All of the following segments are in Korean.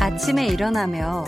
아침에 일어나며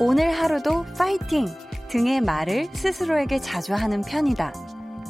오늘 하루도 파이팅! 등의 말을 스스로에게 자주 하는 편이다.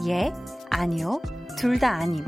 예, 아니요, 둘 다 아님.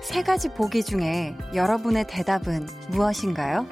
세 가지 보기 중에 여러분의 대답은 무엇인가요?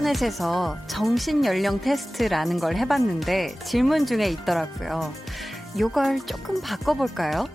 인터넷에서 정신 연령 테스트라는 걸 해봤는데 질문 중에 있더라고요. 요걸 조금 바꿔볼까요?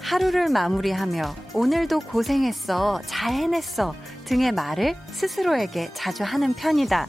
하루를 마무리하며 오늘도 고생했어, 잘 해냈어 등의 말을 스스로에게 자주 하는 편이다.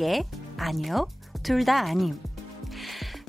예, 아니요, 둘 다 아님.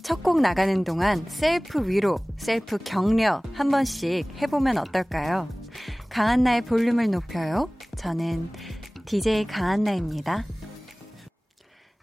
첫 곡 나가는 동안 셀프 위로, 셀프 격려 한 번씩 해보면 어떨까요? 강한나의 볼륨을 높여요. 저는 DJ 강한나입니다.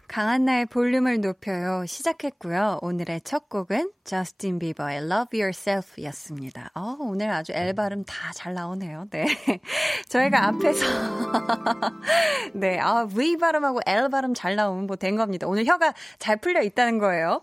강한나의 볼륨을 높여요. 시작했고요. 오늘의 첫 곡은 저스틴 비버의 Love Yourself 였습니다. 어, 오늘 아주 엘 발음 다 잘 나오네요. 네. 저희가 앞에서, 네, 아, V 발음하고 L 발음 잘 나오면 뭐 된 겁니다. 오늘 혀가 잘 풀려 있다는 거예요.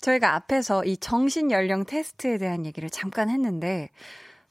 저희가 앞에서 이 정신 연령 테스트에 대한 얘기를 잠깐 했는데,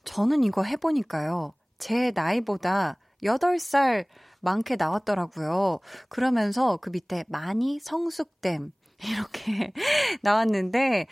저는 이거 해보니까요. 제 나이보다 8살 많게 나왔더라고요. 그러면서 그 밑에 많이 성숙됨 이렇게 나왔는데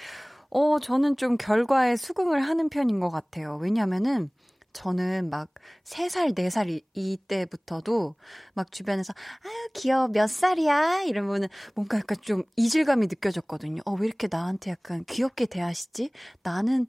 어 저는 좀 결과에 수긍을 하는 편인 것 같아요. 왜냐면은 저는 막 3살, 4살 이때부터도 막 주변에서 아유, 귀여워, 몇 살이야? 이러면은 뭔가 약간 좀 이질감이 느껴졌거든요. 어, 왜 이렇게 나한테 약간 귀엽게 대하시지? 나는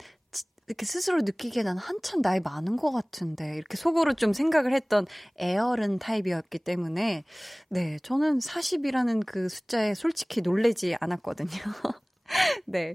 이렇게 스스로 느끼기에 난 한참 나이 많은 것 같은데 이렇게 속으로 좀 생각을 했던 에어른 타입이었기 때문에 네 저는 40이라는 그 숫자에 솔직히 놀래지 않았거든요. 네.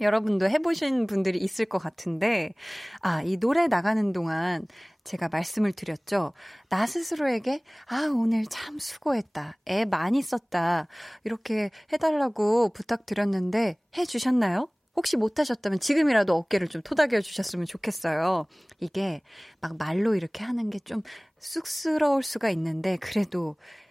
여러분도 해보신 분들이 있을 것 같은데, 아, 이 노래 나가는 동안 제가 말씀을 드렸죠. 나 스스로에게, 아, 오늘 참 수고했다. 애 많이 썼다. 이렇게 해달라고 부탁드렸는데, 해주셨나요? 혹시 못하셨다면 지금이라도 어깨를 좀 토닥여 주셨으면 좋겠어요. 이게 막 말로 이렇게 하는 게 좀 쑥스러울 수가 있는데 그래도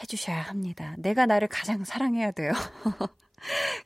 해주셔야 합니다. 내가 나를 가장 사랑해야 돼요.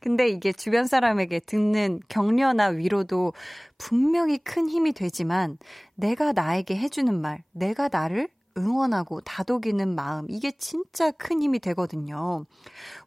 근데 이게 주변 사람에게 듣는 격려나 위로도 분명히 큰 힘이 되지만 내가 나에게 해주는 말, 내가 나를 응원하고 다독이는 마음, 이게 진짜 큰 힘이 되거든요.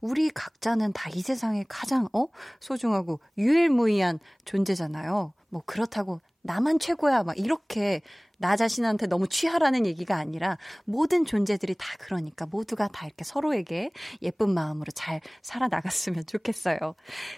우리 각자는 다 이 세상에 가장, 어? 소중하고 유일무이한 존재잖아요. 뭐, 그렇다고 나만 최고야. 막 이렇게 나 자신한테 너무 취하라는 얘기가 아니라 모든 존재들이 다 그러니까 모두가 다 이렇게 서로에게 예쁜 마음으로 잘 살아나갔으면 좋겠어요.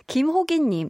김호기님,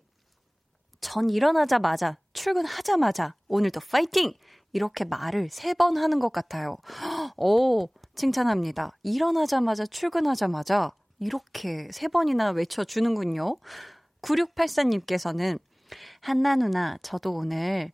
전 일어나자마자, 출근하자마자, 오늘도 파이팅! 이렇게 말을 세 번 하는 것 같아요. 오, 칭찬합니다. 일어나자마자, 출근하자마자 이렇게 세 번이나 외쳐주는군요. 9684님께서는 한나 누나, 저도 오늘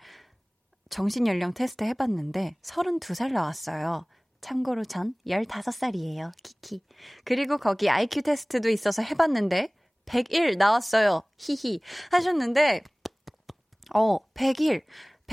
정신연령 테스트 해봤는데 32살 나왔어요. 참고로 전 15살이에요. 키키. 그리고 거기 IQ 테스트도 있어서 해봤는데 101 나왔어요. 히히. 하셨는데, 어, 101.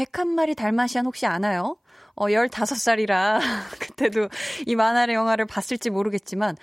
101마리 달마시안 혹시 아나요? 어, 15살이라 그때도 이 만화의 영화를 봤을지 모르겠지만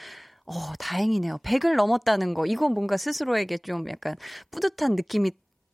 어, 다행이네요. 100을 넘었다는 거. 이건 뭔가 스스로에게 좀 약간 뿌듯한 느낌이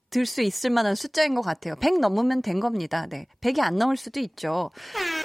들 수 있을 만한 숫자인 것 같아요. 100 넘으면 된 겁니다. 네. 100이 안 넘을 수도 있죠.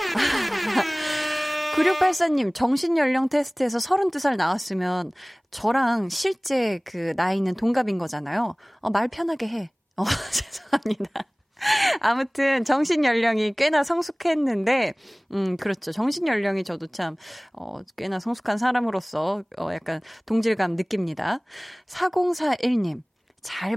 9684님, 정신연령 테스트에서 32살 나왔으면 저랑 실제 그 나이는 동갑인 거잖아요. 어, 말 편하게 해. 어, 죄송합니다. 아무튼 정신 연령이 꽤나 성숙했는데 음 그렇죠. 정신 연령이 저도 참 어, 꽤나 성숙한 사람으로서 어, 약간 동질감 느낍니다. 4041님 잘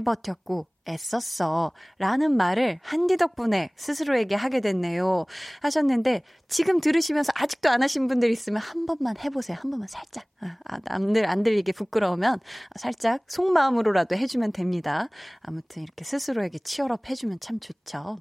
버텼고 애썼어. 라는 말을 한디 덕분에 스스로에게 하게 됐네요. 하셨는데, 지금 들으시면서 아직도 안 하신 분들 있으면 한 번만 해보세요. 한 번만 살짝. 아, 아 남들 안 들리게 부끄러우면 살짝 속마음으로라도 해주면 됩니다. 아무튼 이렇게 스스로에게 치열업 해주면 참 좋죠.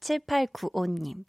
7895님.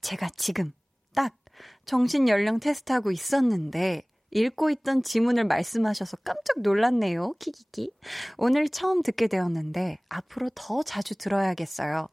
제가 지금 딱 정신 연령 테스트하고 있었는데, 읽고 있던 지문을 말씀하셔서 깜짝 놀랐네요. 키키키. 오늘 처음 듣게 되었는데 앞으로 더 자주 들어야겠어요.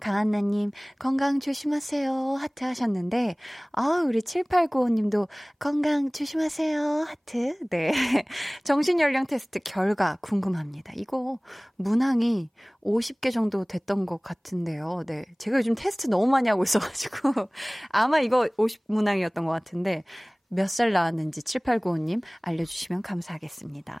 강한나 님 건강 조심하세요. 하트 하셨는데 아 우리 7895 님도 건강 조심하세요. 하트. 네. 정신 연령 테스트 결과 궁금합니다. 이거 문항이 50개 정도 됐던 것 같은데요. 네. 제가 요즘 테스트 너무 많이 하고 있어 가지고 아마 이거 50 문항이었던 것 같은데 몇 살 나왔는지 7895님 알려주시면 감사하겠습니다.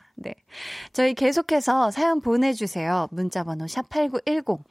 네. 저희 계속해서 사연 보내주세요. 문자번호 샵8910.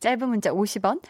짧은 문자 50원,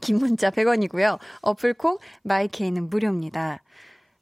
긴 문자 100원이고요. 어플콩, my K는 무료입니다.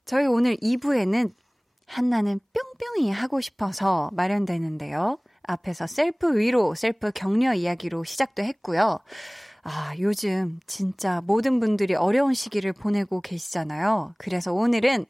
저희 오늘 2부에는 한나는 뿅뿅이 하고 싶어서 마련되는데요. 앞에서 셀프 위로, 셀프 격려 이야기로 시작도 했고요. 아, 요즘 진짜 모든 분들이 어려운 시기를 보내고 계시잖아요. 그래서 오늘은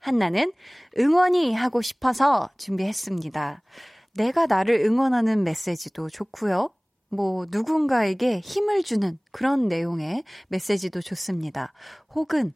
한나는 응원이 하고 싶어서 준비했습니다. 내가 나를 응원하는 메시지도 좋고요. 뭐 누군가에게 힘을 주는 그런 내용의 메시지도 좋습니다. 혹은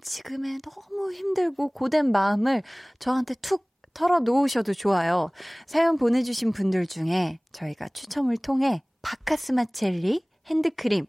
지금의 너무 힘들고 고된 마음을 저한테 툭 털어 놓으셔도 좋아요. 사연 보내주신 분들 중에 저희가 추첨을 통해 바카스마 첼리 핸드크림,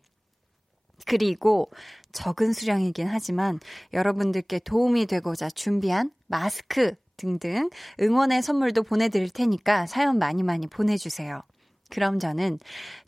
그리고 적은 수량이긴 하지만 여러분들께 도움이 되고자 준비한 마스크 등등 응원의 선물도 보내드릴 테니까 사연 많이 많이 보내주세요. 그럼 저는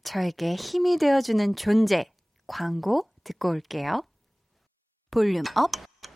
저에게 힘이 되어주는 존재 광고 듣고 올게요. Volume up,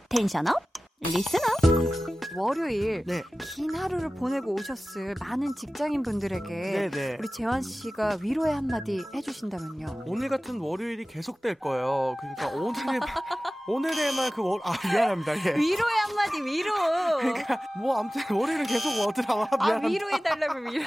tension up, listen up. 월요일 네. 긴 하루를 보내고 오셨을 많은 직장인 분들에게 네네. 우리 재환 씨가 위로의 한마디 해주신다면요. 오늘 같은 월요일이 계속될 거예요. 그러니까 오늘의 오늘에만 그 월, 아 미안합니다. 예. 위로의 한마디 위로. 그러니까 뭐 아무튼 월요일은 계속 오더라고. 아 위로해 달라고 위로.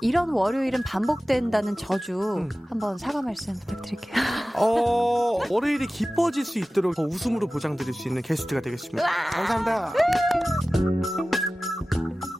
이런 월요일은 반복된다는 저주 음. 한번 사과 말씀 부탁드릴게요. 어, 월요일이 기뻐질 수 있도록 더 웃음으로 보장드릴 수 있는 게스트가 되겠습니다. 으아! 감사합니다.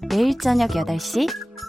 매일 저녁 8시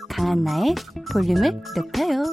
강한나의 볼륨을 높여요.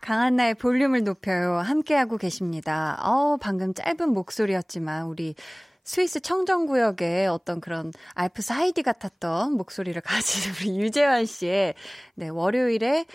강한나의 볼륨을 높여요. 함께하고 계십니다. 어, 방금 짧은 목소리였지만 우리 스위스 청정구역의 어떤 그런 알프스 하이디 같았던 목소리를 가진 우리 유재환 씨의 네, 월요일에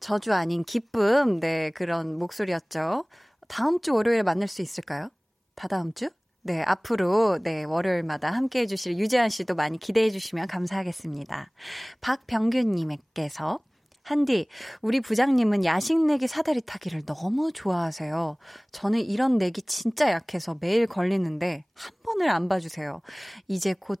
저주 아닌 기쁨, 네, 그런 목소리였죠. 다음 주 월요일에 만날 수 있을까요? 다다음 주? 네, 앞으로, 네, 월요일마다 함께 해주실 유재환 씨도 많이 기대해 주시면 감사하겠습니다. 박병균님께서 한디, 우리 부장님은 야식 내기 사다리 타기를 너무 좋아하세요. 저는 이런 내기 진짜 약해서 매일 걸리는데 한 번을 안 봐주세요. 이제 곧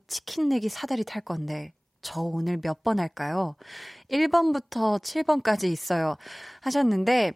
치킨 내기 사다리 탈 건데 저 오늘 몇 번 할까요? 1번부터 7번까지 있어요. 하셨는데,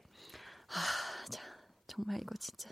아, 자, 정말 이거 진짜.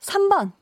3번!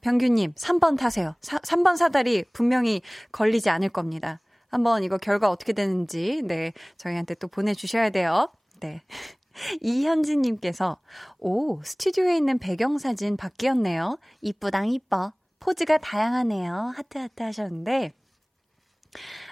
병규님, 3번 타세요. 사, 3번 사다리 분명히 걸리지 않을 겁니다. 한번 이거 결과 어떻게 되는지, 네, 저희한테 또 보내주셔야 돼요. 네. 이현진님께서, 오, 스튜디오에 있는 배경사진 바뀌었네요. 이쁘당 이뻐. 포즈가 다양하네요. 하트하트 하셨는데,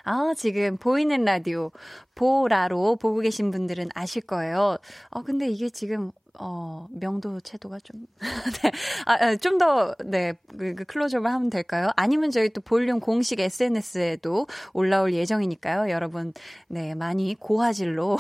아, 지금 보이는 라디오, 보라로 보고 계신 분들은 아실 거예요. 어, 근데 이게 지금, 어, 명도 채도가 좀, 네. 아, 아좀 더, 네, 그, 그 클로즈업을 하면 될까요? 아니면 저희 또 볼륨 공식 SNS에도 올라올 예정이니까요. 여러분, 네, 많이 고화질로.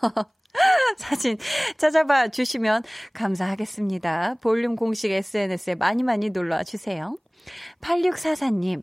사진 찾아봐 주시면 감사하겠습니다. 볼륨 공식 SNS에 많이 많이 놀러와 주세요. 8644님,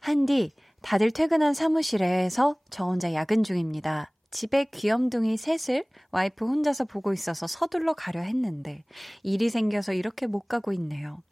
한디, 다들 퇴근한 사무실에서 저 혼자 야근 중입니다. 집에 귀염둥이 셋을 와이프 혼자서 보고 있어서 서둘러 가려 했는데 일이 생겨서 이렇게 못 가고 있네요.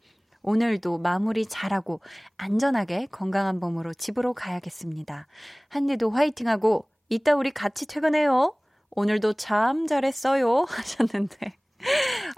오늘도 마무리 잘하고 안전하게 건강한 몸으로 집으로 가야겠습니다. 한디도 화이팅하고 이따 우리 같이 퇴근해요. 오늘도 참 잘했어요. 하셨는데.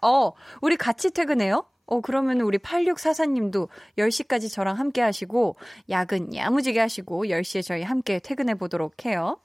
어, 우리 같이 퇴근해요? 어, 그러면 우리 8644님도 10시까지 저랑 함께 하시고, 야근 야무지게 하시고, 10시에 저희 함께 퇴근해 보도록 해요.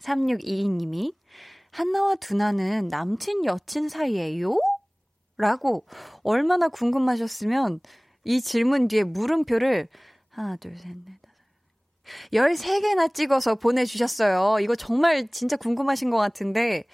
3622님이, 한나와 두나는 남친 여친 사이에요 라고 얼마나 궁금하셨으면 이 질문 뒤에 물음표를 하나, 둘, 셋, 넷, 다섯. 13개나 찍어서 보내주셨어요. 이거 정말 진짜 궁금하신 것 같은데,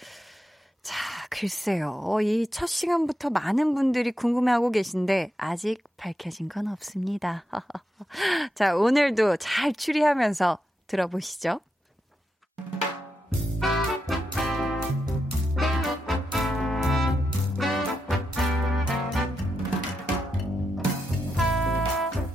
자, 글쎄요. 이 첫 시간부터 많은 분들이 궁금해하고 계신데, 아직 밝혀진 건 없습니다. 자, 오늘도 잘 추리하면서 들어보시죠.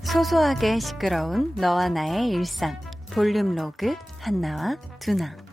소소하게 시끄러운 너와 나의 일상. 볼륨 로그 한나와 두나.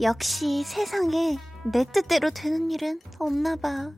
역시 세상에 내 뜻대로 되는 일은 없나 봐.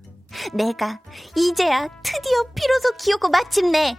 내가 이제야 드디어 비로소 기어고 마침내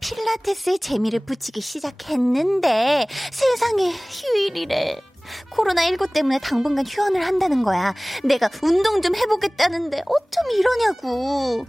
필라테스에 재미를 붙이기 시작했는데 세상에 휴일이래. 코로나19 때문에 당분간 휴원을 한다는 거야. 내가 운동 좀 해보겠다는데 어쩜 이러냐고.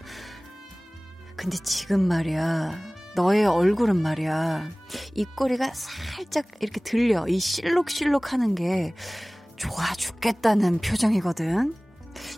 근데 지금 말이야. 너의 얼굴은 말이야. 입꼬리가 살짝 이렇게 들려. 이 실룩실룩 하는 게 좋아 죽겠다는 표정이거든.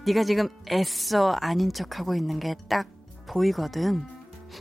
네가 지금 애써 아닌 척하고 있는 게 딱 보이거든.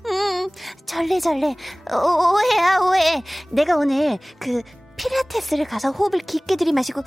음, 절레절레. 오, 오해야, 오해. 내가 오늘 그 필라테스를 가서 호흡을 깊게 들이마시고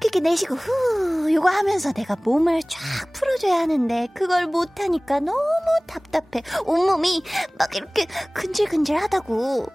깊게 내쉬고 후 요거 하면서 내가 몸을 쫙 풀어줘야 하는데 그걸 못하니까 너무 답답해 온몸이 막 이렇게 근질근질하다고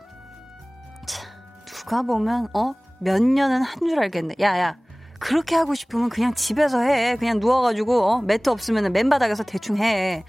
참, 누가 보면 어 몇 년은 한 줄 알겠네 야 야 그렇게 하고 싶으면 그냥 집에서 해 그냥 누워가지고 어 매트 없으면 맨바닥에서 대충 해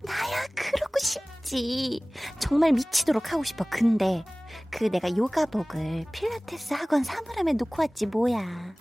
나야 그러고 싶지 정말 미치도록 하고 싶어 근데 그 내가 요가복을 필라테스 학원 사물함에 놓고 왔지 뭐야.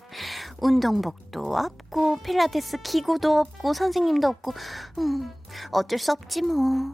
운동복도 없고 필라테스 기구도 없고 선생님도 없고 음 어쩔 수 없지 뭐.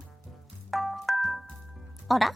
어라?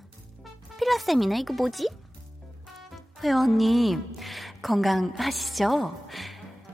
필라쌤이네 이거 뭐지? 회원님 건강하시죠?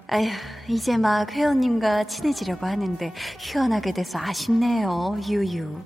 아휴 이제 막 회원님과 친해지려고 하는데 휴원하게 돼서 아쉽네요 유유.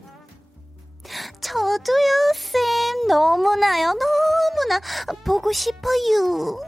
저도요, 쌤. 너무나요, 너무나 보고 싶어요.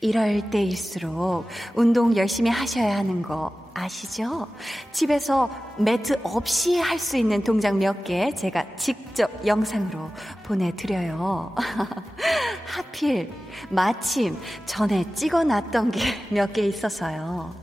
이럴 때일수록 운동 열심히 하셔야 하는 거 아시죠? 집에서 매트 없이 할 수 있는 동작 몇 개 제가 직접 영상으로 보내드려요. 하필, 마침 전에 찍어놨던 게 몇 개 있어서요.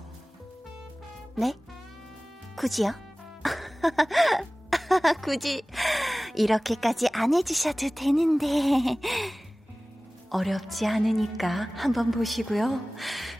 네? 굳이요? 굳이 이렇게까지 안 해주셔도 되는데. 어렵지 않으니까 한번 보시고요.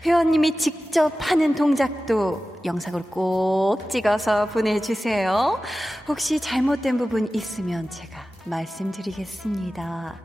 회원님이 직접 하는 동작도 영상을 꼭 찍어서 보내주세요. 혹시 잘못된 부분 있으면 제가 말씀드리겠습니다.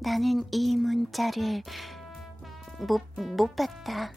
나는 이 문자를 못, 못 봤다.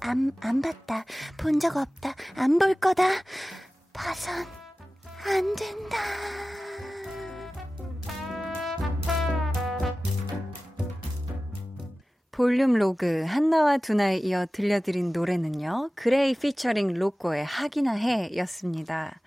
안, 안 봤다. 본 적 없다. 안 볼 거다. 봐선 안 된다. 볼륨 로그 한나와 두나에 이어 들려드린 노래는요. 그레이 피처링 로꼬의 하기나 해 였습니다.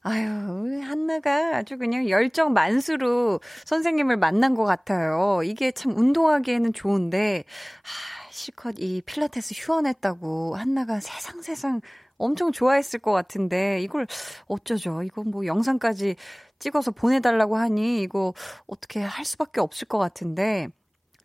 아유, 한나가 아주 그냥 열정 만수르 선생님을 만난 것 같아요. 이게 참 운동하기에는 좋은데, 하, 실컷 이 필라테스 휴원했다고 한나가 세상 세상 엄청 좋아했을 것 같은데, 이걸 어쩌죠? 이거 뭐 영상까지 찍어서 보내달라고 하니, 이거 어떻게 할 수밖에 없을 것 같은데,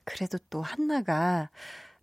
그래도 또 한나가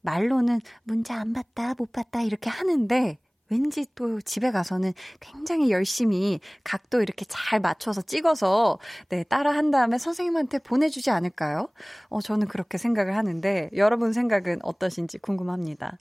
말로는 문자 안 봤다, 못 봤다 이렇게 하는데 왠지 또 집에 가서는 굉장히 열심히 각도 이렇게 잘 맞춰서 찍어서 네, 따라 한 다음에 선생님한테 보내주지 않을까요? 어, 저는 그렇게 생각을 하는데 여러분 생각은 어떠신지 궁금합니다.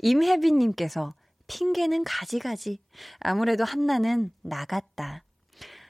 임혜빈님께서 핑계는 가지가지. 아무래도 한나는 나갔다.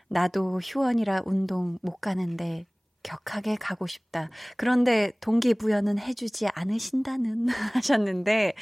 나도 휴원이라 운동 못 가는데 격하게 가고 싶다. 그런데 동기부여는 해주지 않으신다는 하셨는데,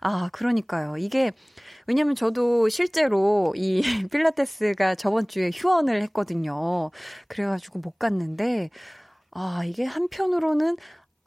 아, 그러니까요. 이게, 왜냐면 저도 실제로 이 필라테스가 저번 주에 휴원을 했거든요. 그래가지고 못 갔는데, 아, 이게 한편으로는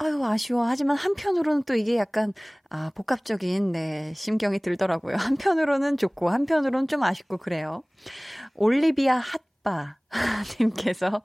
아유, 아쉬워. 하지만 한편으로는 또 이게 약간, 아, 복합적인, 네, 심경이 들더라고요. 한편으로는 좋고, 한편으로는 좀 아쉽고, 그래요. 올리비아 핫바 님께서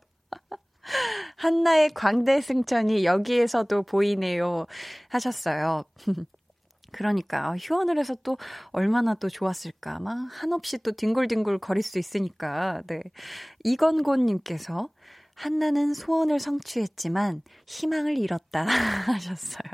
한나의 광대 승천이 여기에서도 보이네요. 하셨어요. 그러니까 아, 휴원을 해서 또 얼마나 또 좋았을까. 막 한없이 또 뒹굴뒹굴 거릴 수 있으니까. 네. 이건곤 님께서 한나는 소원을 성취했지만 희망을 잃었다 하셨어요.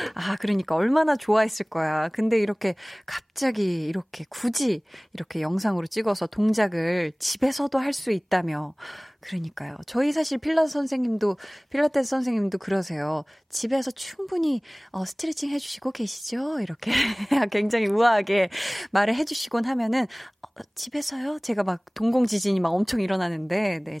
아, 그러니까 얼마나 좋아했을 거야. 근데 이렇게 갑자기 이렇게 굳이 이렇게 영상으로 찍어서 동작을 집에서도 할 수 있다며. 그러니까요. 저희 사실 필라 선생님도, 필라테스 선생님도 그러세요. 집에서 충분히, 어, 스트레칭 해주시고 계시죠? 이렇게 굉장히 우아하게 말을 해주시곤 하면은, 어, 집에서요? 제가 막 동공 지진이 막 엄청 일어나는데, 네,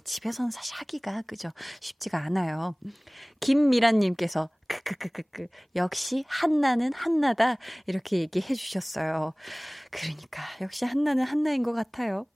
집에서는 사실 하기가, 그죠? 쉽지가 않아요. 김미란님께서, 크크크크크. 역시 한나는 한나다. 이렇게 얘기해 주셨어요. 그러니까 역시 한나는 한나인 것 같아요.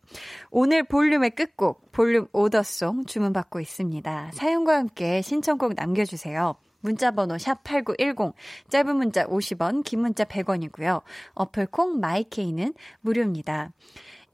오늘 볼륨의 끝곡 볼륨 오더송 주문받고 있습니다. 사연과 함께 신청곡 남겨주세요. 문자번호 샵8910, 짧은 문자 50원, 긴 문자 100원이고요. 어플콩 마이케이는 무료입니다.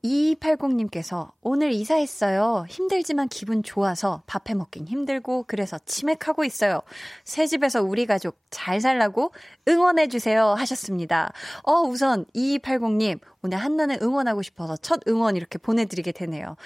2280님께서 오늘 이사했어요. 힘들지만 기분 좋아서 밥해 먹긴 힘들고 그래서 치맥하고 있어요. 새 집에서 우리 가족 잘 살라고 응원해 주세요 하셨습니다. 어, 우선 2280님 오늘 한나는 응원하고 싶어서 첫 응원 이렇게 보내드리게 되네요.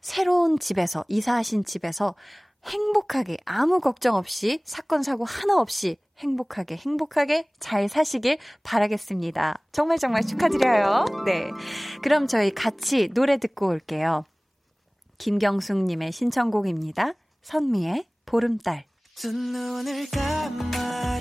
새로운 집에서 이사하신 집에서 행복하게 아무 걱정 없이 사건 사고 하나 없이 행복하게 행복하게 잘 사시길 바라겠습니다. 정말 정말 축하드려요. 네. 그럼 저희 같이 노래 듣고 올게요. 김경숙 님의 신청곡입니다. 선미의 보름달.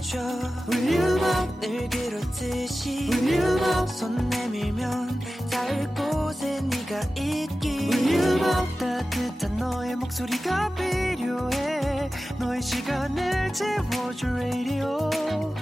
두 눈을 감아줘. 울륨업 늘 그렇듯이 울륨업 손 내밀면 닿을 곳에 네가 있기. 울륨업 따뜻한 너의 목소리가 필요해. 너의 시간을 채워줄 radio.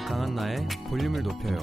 강한나의 볼륨을 높여요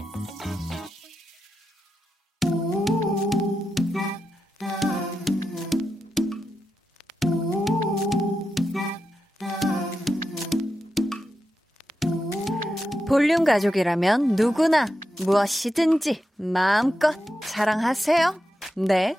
볼륨 가족이라면 누구나 무엇이든지 마음껏 자랑하세요. 네,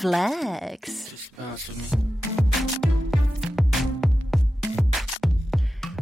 flex.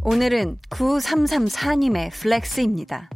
오늘은 9334님의 flex입니다.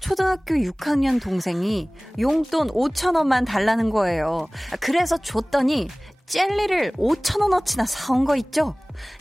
초등학교 6학년 동생이 용돈 5천원만 달라는 거예요. 그래서 줬더니 젤리를 5천원어치나 사온 거 있죠?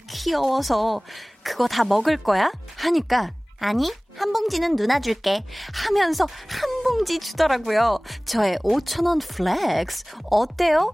귀여워서 그거 다 먹을 거야? 하니까 아니, 한 봉지는 누나 줄게. 하면서 한 봉지 주더라고요. 저의 5천원 flex. 어때요?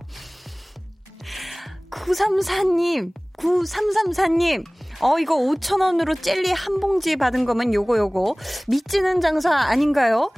934님, 9334님. 어, 이거 5천원으로 젤리 한 봉지 받은 거면 요거 요거. 밑지는 장사 아닌가요?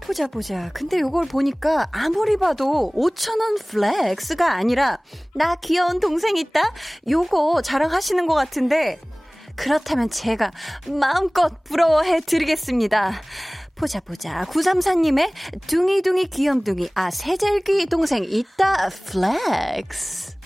보자 보자. 근데 요걸 보니까 아무리 봐도 5천원 flex가 아니라 나 귀여운 동생 있다? 요거 자랑하시는 것 같은데 그렇다면 제가 마음껏 부러워해 드리겠습니다. 보자 보자. 934님의 둥이둥이 귀염둥이 아 세젤귀 동생 있다 flex.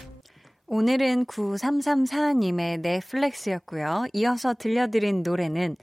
오늘은 9334님의 내 flex였고요. 이어서 들려드린 노래는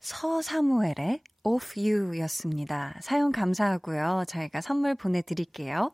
서사무엘의 Of You 였습니다. 사연 감사하고요. 저희가 선물 보내드릴게요.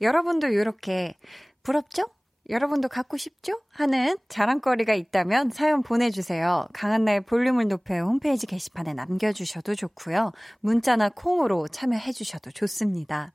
여러분도 이렇게 부럽죠? 여러분도 갖고 싶죠? 하는 자랑거리가 있다면 사연 보내주세요. 강한나의 볼륨을 높여 홈페이지 게시판에 남겨주셔도 좋고요. 문자나 콩으로 참여해주셔도 좋습니다.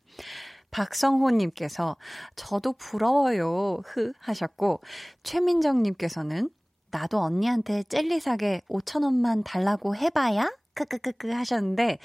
박성호님께서 저도 부러워요. 흐 하셨고 최민정님께서는 나도 언니한테 젤리 사게 5천 원만 달라고 해봐야? 크크크크 하셨는데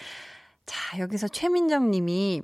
자 여기서 최민정님이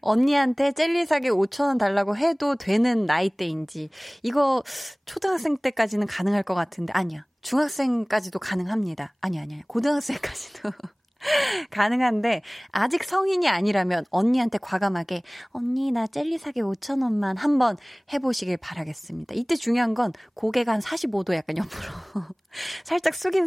언니한테 젤리 사게 5천원 달라고 해도 되는 나이대인지, 이거 초등학생 때까지는 가능할 것 같은데, 아니야. 중학생까지도 가능합니다. 아니, 아니야. 고등학생까지도. 가능한데 아직 성인이 아니라면 언니한테 과감하게 언니 나 젤리 사게 5천 원만 한번 해보시길 바라겠습니다. 이때 중요한 건 고개가 한 45도 약간 옆으로 살짝 숙인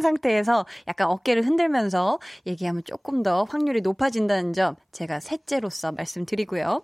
상태에서 약간 어깨를 흔들면서 얘기하면 조금 더 확률이 높아진다는 점 제가 셋째로서 말씀드리고요.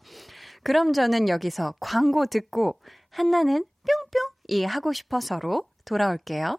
그럼 저는 여기서 광고 듣고 한나는 뿅뿅 이 하고 싶어서로 돌아올게요.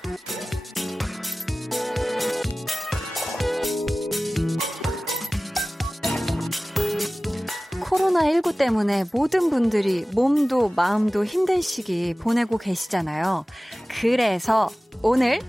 코로나19 때문에 모든 분들이 몸도 마음도 힘든 시기 보내고 계시잖아요. 그래서 오늘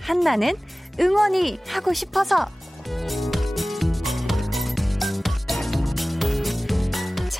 한나는 응원이 하고 싶어서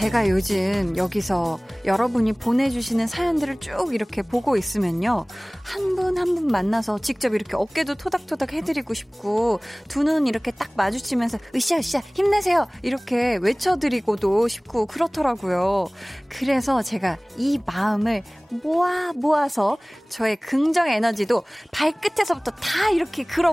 제가 요즘 여기서 여러분이 보내주시는 사연들을 쭉 이렇게 보고 있으면요. 한 분 한 분 만나서 직접 이렇게 어깨도 토닥토닥 해드리고 싶고, 두 눈 이렇게 딱 마주치면서, 으쌰 으쌰, 힘내세요! 이렇게 외쳐드리고도 싶고, 그렇더라고요. 그래서 제가 이 마음을 모아 모아서 저의 긍정 에너지도 발끝에서부터 다 이렇게 걸어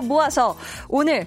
모아서 오늘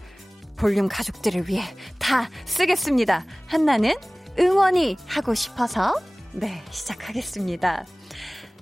볼륨 가족들을 위해 다 쓰겠습니다. 한나는 응원이 하고 싶어서 네, 시작하겠습니다.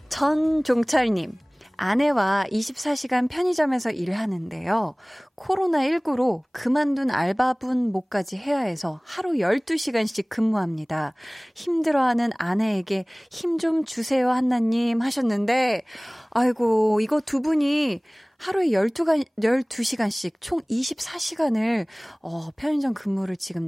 전종철님, 아내와 24시간 편의점에서 일하는데요. 코로나19로 그만둔 알바분 목까지 해야 해서 하루 12시간씩 근무합니다. 힘들어하는 아내에게 힘 좀 주세요, 한나님 하셨는데, 아이고, 이거 두 분이 하루에 12간, 12시간씩 총 24시간을, 어, 편의점 근무를 지금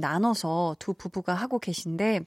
나눠서 두 부부가 하고 계신데,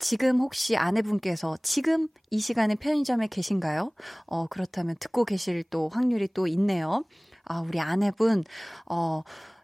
지금 혹시 아내분께서 지금 이 시간에 편의점에 계신가요? 어, 그렇다면 듣고 계실 또 확률이 또 있네요. 아, 우리 아내분, 어,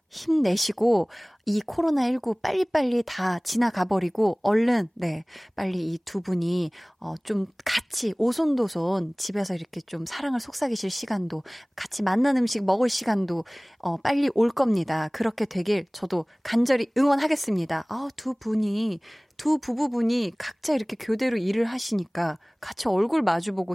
힘내시고, 이 코로나19 빨리빨리 다 지나가 버리고 얼른 네 빨리 이 두 분이 어 좀 같이 오손도손 집에서 이렇게 좀 사랑을 속삭이실 시간도 같이 만난 음식 먹을 시간도 어 빨리 올 겁니다. 그렇게 되길 저도 간절히 응원하겠습니다. 아 두 분이 두 부부분이 각자 이렇게 교대로 일을 하시니까 같이 얼굴 마주보고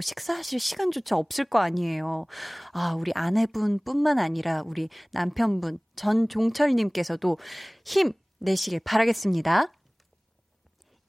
식사하실 시간조차 없을 거 아니에요. 아, 우리 아내분 뿐만 아니라 우리 남편분 전종철님께서도 힘 내시길 바라겠습니다.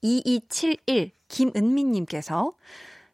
2271 김은미님께서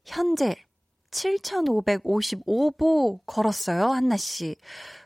현재 7,555보 걸었어요, 한나씨.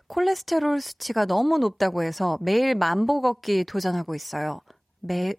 콜레스테롤 수치가 너무 높다고 해서 매일 만보 걷기 도전하고 있어요. 매, 어,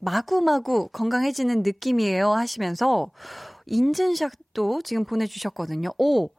마구마구 건강해지는 느낌이에요 하시면서 인증샷도 지금 보내주셨거든요. 오,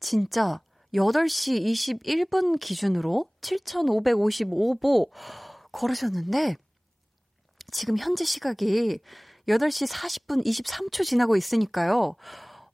진짜 8시 21분 기준으로 7,555보 걸으셨는데, 지금 현재 시각이 8시 40분 23초 지나고 있으니까요.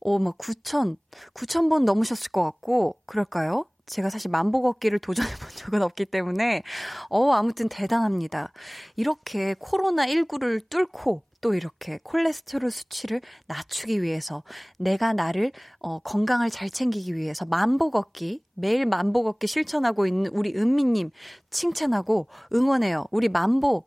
어, 뭐, 9,000, 9,000번 넘으셨을 것 같고, 그럴까요? 제가 사실 만보 걷기를 도전해 본 적은 없기 때문에, 어, 아무튼 대단합니다. 이렇게 코로나19를 뚫고 또 이렇게 콜레스테롤 수치를 낮추기 위해서 내가 나를 어, 건강을 잘 챙기기 위해서 만보 걷기 매일 만보 걷기 실천하고 있는 우리 은미님 칭찬하고 응원해요. 우리 만보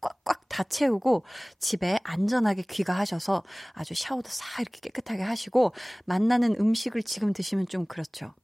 꽉꽉 다 채우고 집에 안전하게 귀가하셔서 아주 샤워도 싹 이렇게 깨끗하게 하시고 만나는 음식을 지금 드시면 좀 그렇죠.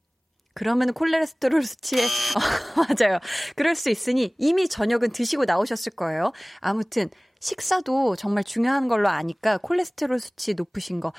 그러면 콜레스테롤 수치에 어, 맞아요. 그럴 수 있으니 이미 저녁은 드시고 나오셨을 거예요. 아무튼 식사도 정말 중요한 걸로 아니까 콜레스테롤 수치 높으신 거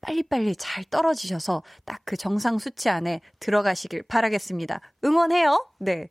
빨리빨리 잘 떨어지셔서 딱 그 정상 수치 안에 들어가시길 바라겠습니다. 응원해요. 네.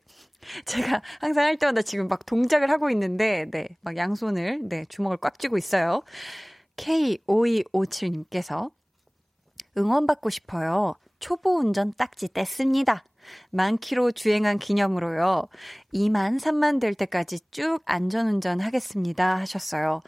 제가 항상 할 때마다 지금 막 동작을 하고 있는데, 네. 막 양손을, 네. 주먹을 꽉 쥐고 있어요. K5257님께서 응원받고 싶어요. 초보 운전 딱지 뗐습니다. 만 킬로 주행한 기념으로요. 2만, 3만 될 때까지 쭉 안전운전 하겠습니다. 하셨어요.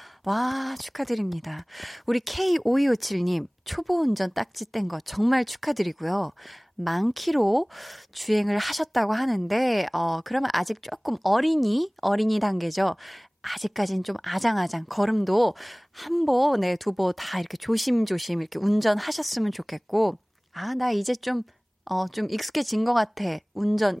와, 축하드립니다. 우리 K5257님, 초보 운전 딱지 뗀 거 정말 축하드리고요. 만 킬로 주행을 하셨다고 하는데, 어, 그러면 아직 조금 어린이, 어린이 단계죠. 아직까진 좀 아장아장 걸음도 한 보, 네, 두 보 다 이렇게 조심조심 이렇게 운전하셨으면 좋겠고, 아, 나 이제 좀 어, 좀 익숙해진 것 같아. 운전.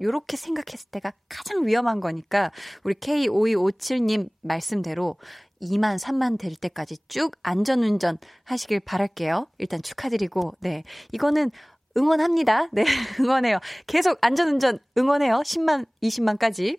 요렇게 생각했을 때가 가장 위험한 거니까, 우리 K5257님 말씀대로 2만, 3만 될 때까지 쭉 안전운전 하시길 바랄게요. 일단 축하드리고, 네. 이거는 응원합니다. 네, 응원해요. 계속 안전운전 응원해요. 10만, 20만까지.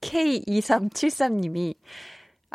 K2373님이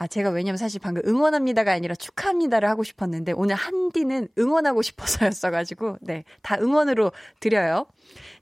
아, 제가 왜냐면 사실 방금 응원합니다가 아니라 축하합니다를 하고 싶었는데 오늘 한디는 응원하고 싶어서였어가지고, 네. 다 응원으로 드려요.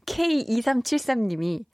K2373님이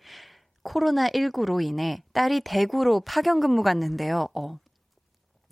코로나19로 인해 딸이 대구로 파견 근무 갔는데요. 어.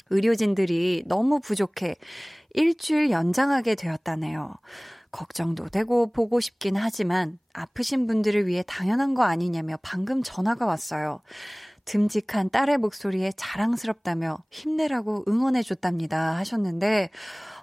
의료진들이 너무 부족해 일주일 연장하게 되었다네요. 걱정도 되고 보고 싶긴 하지만 아프신 분들을 위해 당연한 거 아니냐며 방금 전화가 왔어요. 듬직한 딸의 목소리에 자랑스럽다며 힘내라고 응원해줬답니다 하셨는데,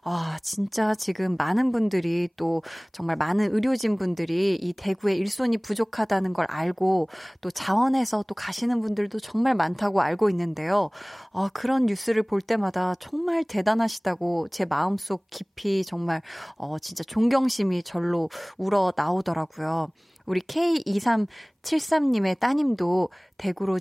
아, 진짜 지금 많은 분들이 또 정말 많은 의료진 분들이 이 대구에 일손이 부족하다는 걸 알고 또 자원해서 또 가시는 분들도 정말 많다고 알고 있는데요. 아, 그런 뉴스를 볼 때마다 정말 대단하시다고 제 마음속 깊이 정말 어, 진짜 존경심이 절로 우러 나오더라고요. 우리 K2373님의 따님도 대구로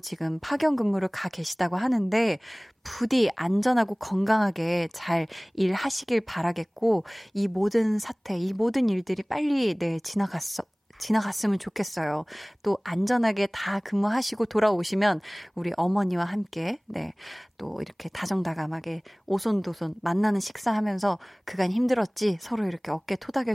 지금 파견 근무를 가 계시다고 하는데 부디 안전하고 건강하게 잘 일하시길 바라겠고 이 모든 사태, 이 모든 일들이 빨리 네 지나갔어 지나갔으면 좋겠어요. 또 안전하게 다 근무하시고 돌아오시면 우리 어머니와 함께 네. 또 이렇게 다정다감하게 오손도손 만나는 식사하면서 그간 힘들었지 서로 이렇게 어깨 토닥여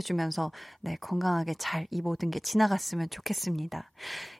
주면서 네, 건강하게 잘 이 모든 게 지나갔으면 좋겠습니다.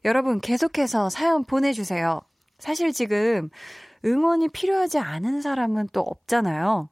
여러분 계속해서 사연 보내 주세요. 사실 지금 응원이 필요하지 않은 사람은 또 없잖아요.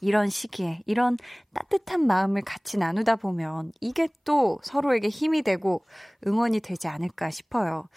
이런 시기에 이런 따뜻한 마음을 같이 나누다 보면 이게 또 서로에게 힘이 되고 응원이 되지 않을까 싶어요.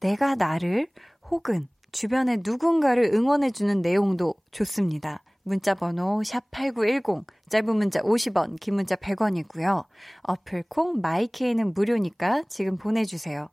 내가 나를 혹은 주변의 누군가를 응원해주는 내용도 좋습니다. 문자 번호 샵8910 짧은 문자 50원 긴 문자 100원이고요. 어플 콩 마이케이는 무료니까 지금 보내주세요.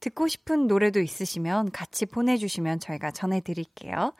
듣고 싶은 노래도 있으시면 같이 보내주시면 저희가 전해드릴게요.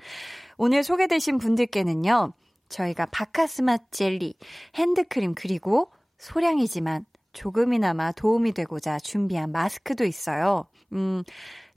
오늘 소개되신 분들께는요. 저희가 바카스마 젤리, 핸드크림 그리고 소량이지만 조금이나마 도움이 되고자 준비한 마스크도 있어요. 음,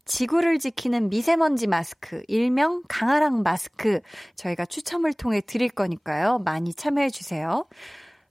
지구를 지키는 미세먼지 마스크, 일명 강아랑 마스크 저희가 추첨을 통해 드릴 거니까요. 많이 참여해 주세요.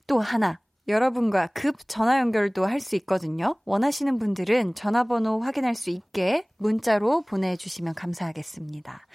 또 하나 여러분과 급 전화 연결도 할 수 있거든요. 원하시는 분들은 전화번호 확인할 수 있게 문자로 보내주시면 감사하겠습니다.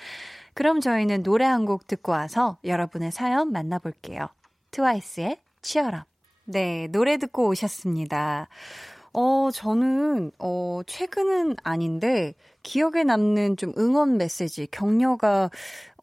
그럼 저희는 노래 한 곡 듣고 와서 여러분의 사연 만나볼게요. 트와이스의 치얼업. 네, 노래 듣고 오셨습니다. 어, 저는, 어, 최근은 아닌데, 기억에 남는 좀 응원 메시지, 격려가,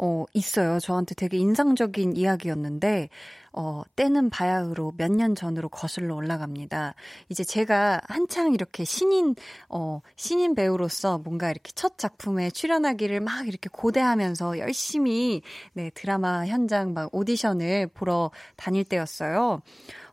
어, 있어요. 저한테 되게 인상적인 이야기였는데, 어, 때는 바야흐로 몇 년 전으로 거슬러 올라갑니다. 이제 제가 한창 이렇게 신인, 어, 신인 배우로서 뭔가 이렇게 첫 작품에 출연하기를 막 이렇게 고대하면서 열심히, 네, 드라마 현장 막 오디션을 보러 다닐 때였어요.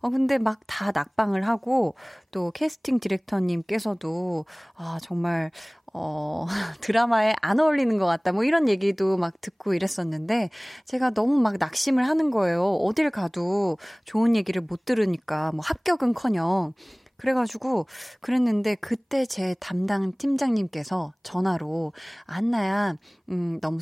어, 근데 막 다 낙방을 하고 또 캐스팅 디렉터님께서도 아, 정말 어, 드라마에 안 어울리는 것 같다. 뭐 이런 얘기도 막 듣고 이랬었는데 제가 너무 막 낙심을 하는 거예요. 어딜 가도 좋은 얘기를 못 들으니까 뭐 합격은 커녕 그래가지고 그랬는데 그때 제 담당 팀장님께서 전화로 안나야 음 너무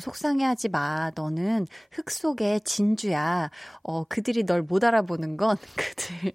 속상해하지 마 너는 흙 속의 진주야 어 그들이 널 못 알아보는 건 그들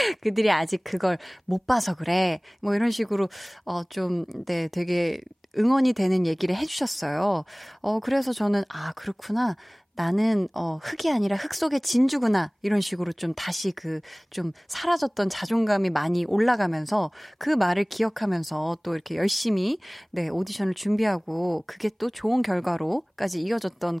그들이 아직 그걸 못 봐서 그래 뭐 이런 식으로 어좀네 되게 응원이 되는 얘기를 해주셨어요. 어, 그래서 저는, 아, 그렇구나. 나는 어 흙이 아니라 흙 속의 진주구나 이런 식으로 좀 다시 그 좀 사라졌던 자존감이 많이 올라가면서 그 말을 기억하면서 또 이렇게 열심히 네 오디션을 준비하고 그게 또 좋은 결과로까지 이어졌던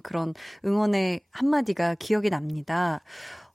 그런 응원의 한마디가 기억이 납니다.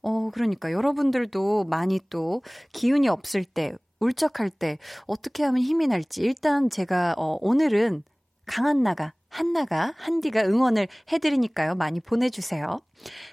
어 그러니까 여러분들도 많이 또 기운이 없을 때 울적할 때 어떻게 하면 힘이 날지 일단 제가 어 오늘은 강한 나가 한나가, 한디가 응원을 해드리니까요. 많이 보내주세요.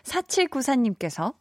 4794님께서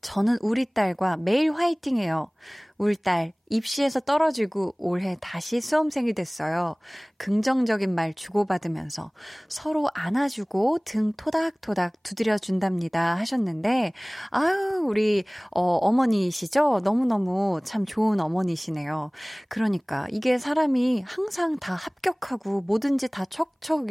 저는 우리 딸과 매일 화이팅해요. 울 딸 입시에서 떨어지고 올해 다시 수험생이 됐어요. 긍정적인 말 주고받으면서 서로 안아주고 등 토닥토닥 두드려 준답니다 하셨는데 아유 우리 어 어머니시죠? 너무너무 참 좋은 어머니시네요. 그러니까 이게 사람이 항상 다 합격하고 뭐든지 다 척척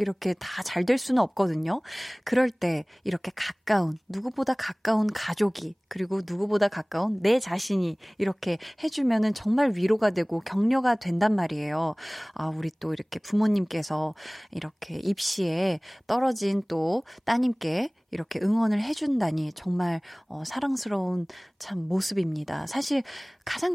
이렇게 다 잘 될 수는 없거든요. 그럴 때 이렇게 가까운 누구보다 가까운 가족이 그리고 누구보다 가까운 내 자신이 이렇게 해주면은 정말 위로가 되고 격려가 된단 말이에요. 아, 우리 또 이렇게 부모님께서 이렇게 입시에 떨어진 또 따님께 이렇게 응원을 해준다니 정말 어, 사랑스러운 참 모습입니다. 사실 가장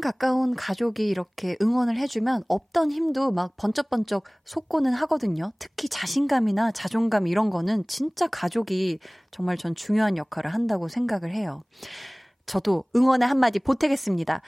가까운 가족이 이렇게 응원을 해주면 없던 힘도 막 번쩍번쩍 솟고는 하거든요. 특히 자신감이나 자존감 이런 거는 진짜 가족이 정말 전 중요한 역할을 한다고 생각을 해요. 저도 응원의 한마디 보태겠습니다.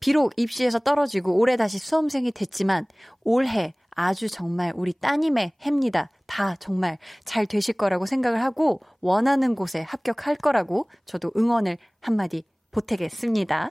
비록 입시에서 떨어지고 올해 다시 수험생이 됐지만 올해 아주 정말 우리 따님의 해입니다. 다 정말 잘 되실 거라고 생각을 하고 원하는 곳에 합격할 거라고 저도 응원을 한마디 보태겠습니다.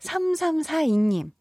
3342님.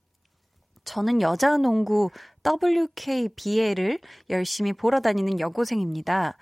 저는 여자 농구 WKBL을 열심히 보러 다니는 여고생입니다.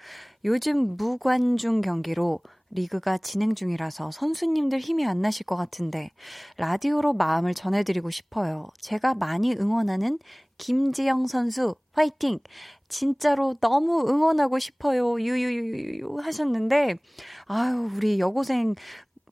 요즘 무관중 경기로 리그가 진행 중이라서 선수님들 힘이 안 나실 것 같은데 라디오로 마음을 전해드리고 싶어요. 제가 많이 응원하는 김지영 선수 화이팅! 진짜로 너무 응원하고 싶어요. 유유유유 하셨는데 아유 우리 여고생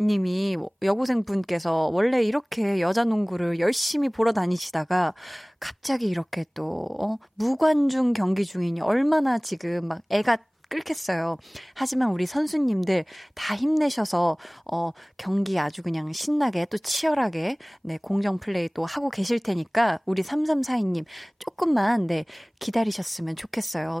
님이 여고생 분께서 원래 이렇게 여자 농구를 열심히 보러 다니시다가 갑자기 이렇게 또 어, 무관중 경기 중이니 얼마나 지금 막 애가 끓겠어요. 하지만 우리 선수님들 다 힘내셔서 어 경기 아주 그냥 신나게 또 치열하게 네 공정 플레이 또 하고 계실 테니까 우리 3342님 조금만 네 기다리셨으면 좋겠어요.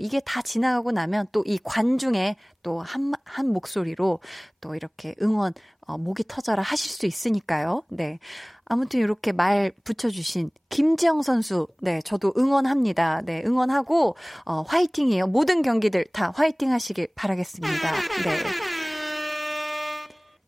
이게 다 지나가고 나면 또 이 관중의 또한 한 목소리로 또 이렇게 응원 어, 목이 터져라 하실 수 있으니까요. 네. 아무튼 이렇게 말 붙여주신 김지영 선수, 네, 저도 응원합니다. 네, 응원하고, 어, 화이팅이에요. 모든 경기들 다 화이팅 하시길 바라겠습니다. 네.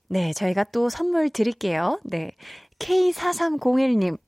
네, 저희가 또 선물 드릴게요. 네. K4301님.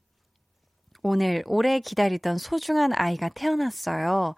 오늘 오래 기다리던 소중한 아이가 태어났어요.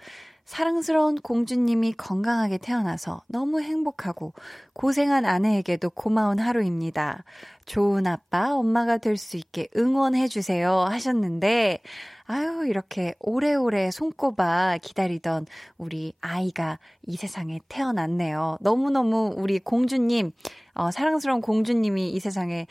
사랑스러운 공주님이 건강하게 태어나서 너무 행복하고 고생한 아내에게도 고마운 하루입니다. 좋은 아빠, 엄마가 될 수 있게 응원해주세요 하셨는데, 아유, 이렇게 오래오래 손꼽아 기다리던 우리 아이가 이 세상에 태어났네요. 너무너무 우리 공주님, 어, 사랑스러운 공주님이 이 세상에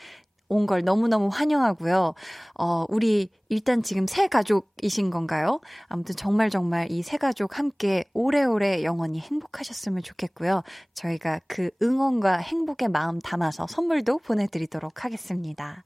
온 걸 너무너무 환영하고요. 어, 우리 일단 지금 새 가족이신 건가요? 아무튼 정말 정말 이 새 가족 함께 오래오래 영원히 행복하셨으면 좋겠고요. 저희가 그 응원과 행복의 마음 담아서 선물도 보내드리도록 하겠습니다.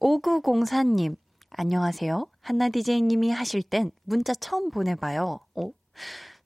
5904님, 안녕하세요. 한나 디제이님이 하실 땐 문자 처음 보내봐요. 어?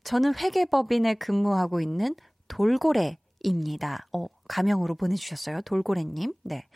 저는 회계법인에 근무하고 있는 돌고래 입니다. 어, 가명으로 보내주셨어요. 돌고래님. 네.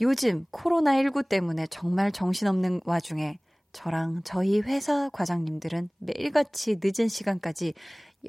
요즘 코로나19 때문에 정말 정신없는 와중에 저랑 저희 회사 과장님들은 매일같이 늦은 시간까지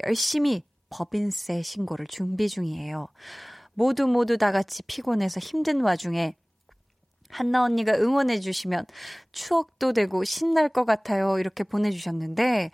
열심히 법인세 신고를 준비 중이에요. 모두 모두 다 같이 피곤해서 힘든 와중에 한나 언니가 응원해 주시면 추억도 되고 신날 것 같아요. 이렇게 보내주셨는데,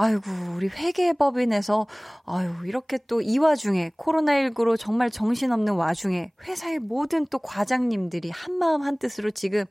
아이고, 우리 회계법인에서, 아유, 이렇게 또 이 와중에, 코로나19로 정말 정신없는 와중에, 회사의 모든 또 과장님들이 한마음 한뜻으로 지금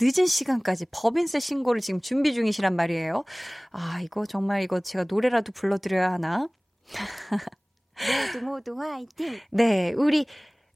늦은 시간까지 법인세 신고를 지금 준비 중이시란 말이에요. 아, 이거 정말 이거 제가 노래라도 불러드려야 하나? 모두 모두 화이팅! 네, 우리,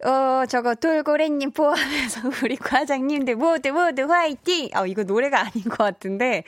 어, 저거 돌고래님 포함해서 우리 과장님들 모두 모두 화이팅! 어, 이거 노래가 아닌 것 같은데,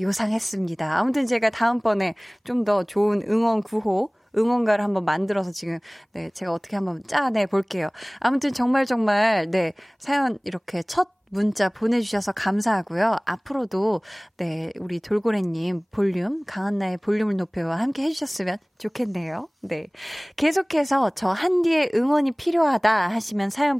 요상했습니다. 아무튼 제가 다음번에 좀 더 좋은 응원 구호 응원가를 한번 만들어서 지금 네 제가 어떻게 한번 짜내 볼게요. 아무튼 정말 정말 네 사연 이렇게 첫 문자 보내주셔서 감사하고요. 앞으로도 네 우리 돌고래님 볼륨 강한나의 볼륨을 높여와 함께 해주셨으면 좋겠네요. 네 계속해서 저 한디의 응원이 필요하다 하시면 사연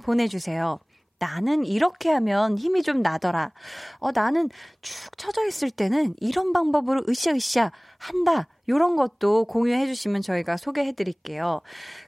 보내주세요. 나는 이렇게 하면 힘이 좀 나더라. 어, 나는 축 처져 있을 때는 이런 방법으로 으쌰으쌰 한다. 요런 것도 공유해 주시면 저희가 소개해 드릴게요.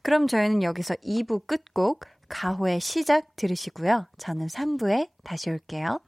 그럼 저희는 여기서 2부 끝곡 가호의 시작 들으시고요. 저는 3부에 다시 올게요.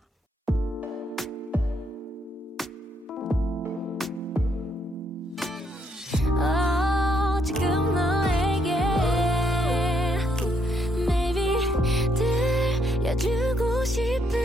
주고 싶은.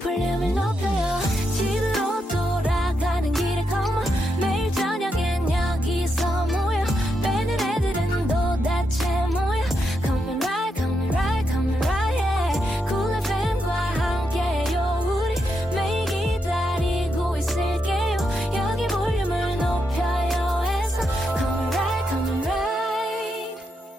볼륨을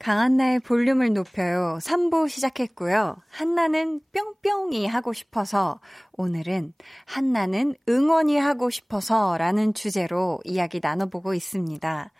강한나의 볼륨을 높여요. 3부 시작했고요. 한나는 뿅뿅이 하고 싶어서 오늘은 한나는 응원이 하고 싶어서 라는 주제로 이야기 나눠보고 있습니다.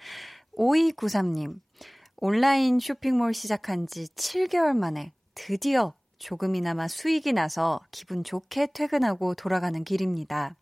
5293님, 온라인 쇼핑몰 시작한 지 7개월 만에 드디어 조금이나마 수익이 나서 기분 좋게 퇴근하고 돌아가는 길입니다.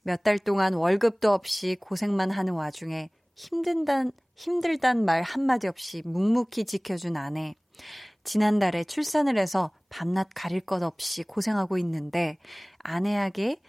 몇 달 동안 월급도 없이 고생만 하는 와중에 힘든단, 힘들단 말 한마디 없이 묵묵히 지켜준 아내. 지난달에 출산을 해서 밤낮 가릴 것 없이 고생하고 있는데 아내에게,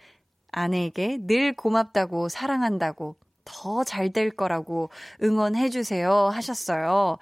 아내에게 늘 고맙다고 사랑한다고 더 잘 될 거라고 응원해 주세요 하셨어요.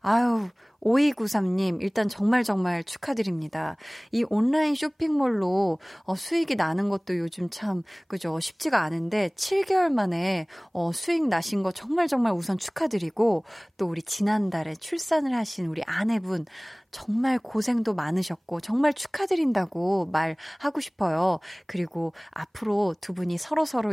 아유, 5293님, 일단 정말 정말 축하드립니다. 이 온라인 쇼핑몰로 어, 수익이 나는 것도 요즘 참, 그죠, 쉽지가 않은데, 7개월 만에 어, 수익 나신 거 정말 정말 우선 축하드리고, 또 우리 지난달에 출산을 하신 우리 아내분, 정말 고생도 많으셨고 정말 축하드린다고 말하고 싶어요. 그리고 앞으로 두 분이 서로서로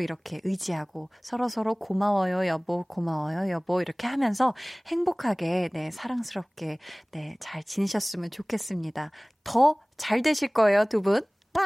이렇게 의지하고 서로 서로 고마워요 여보 고마워요 여보 이렇게 하면서 행복하게 네 사랑스럽게 네잘 지내셨으면 좋겠습니다. 더 잘 되실 거예요 두 분. 빠!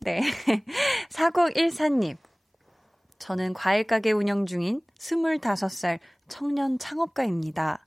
네. 4014님. 저는 과일 가게 운영 중인 25살 청년 창업가입니다.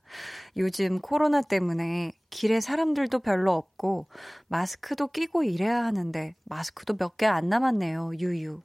요즘 코로나 때문에 길에 사람들도 별로 없고 마스크도 끼고 일해야 하는데 마스크도 몇 개 안 남았네요. 유유.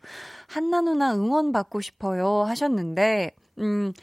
한나 누나 응원 받고 싶어요 하셨는데 음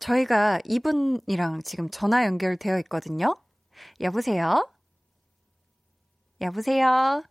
저희가 이분이랑 지금 전화 연결되어 있거든요. 여보세요? 여보세요?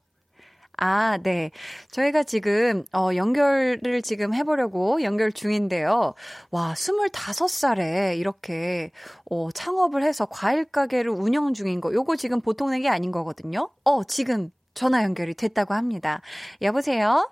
아, 네. 저희가 지금, 어, 연결을 지금 해보려고 연결 중인데요. 와, 25살에 이렇게, 어, 창업을 해서 과일 가게를 운영 중인 거, 요거 지금 보통 낸게 아닌 거거든요. 어, 지금 전화 연결이 됐다고 합니다. 여보세요?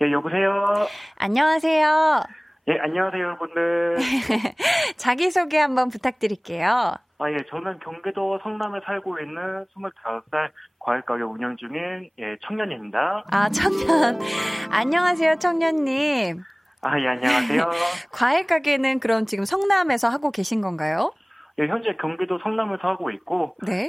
예, 여보세요? 안녕하세요? 예, 안녕하세요, 여러분들. 자기소개 한번 부탁드릴게요. 아, 예, 저는 경기도 성남에 살고 있는 25살 과일 가게 운영 중인 예, 청년입니다. 아, 청년. 안녕하세요, 청년님. 아, 예, 안녕하세요. 과일 가게는 그럼 지금 성남에서 하고 계신 건가요? 예, 현재 경기도 성남에서 하고 있고, 네.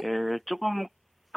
예, 조금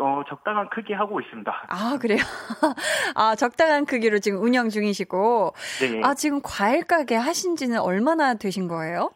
어, 적당한 크기 하고 있습니다. 아, 그래요? 아, 적당한 크기로 지금 운영 중이시고. 네. 아, 지금 과일 가게 하신 지는 얼마나 되신 거예요?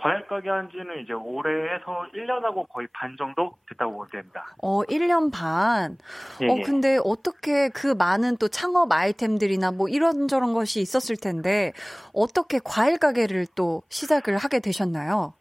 과일 가게 한 지는 이제 올해에서 1년하고 거의 반 정도 됐다고 보면 됩니다. 어, 1년 반. 예, 어, 예. 근데 어떻게 그 많은 또 창업 아이템들이나 뭐 이런저런 것이 있었을 텐데, 어떻게 과일 가게를 또 시작을 하게 되셨나요?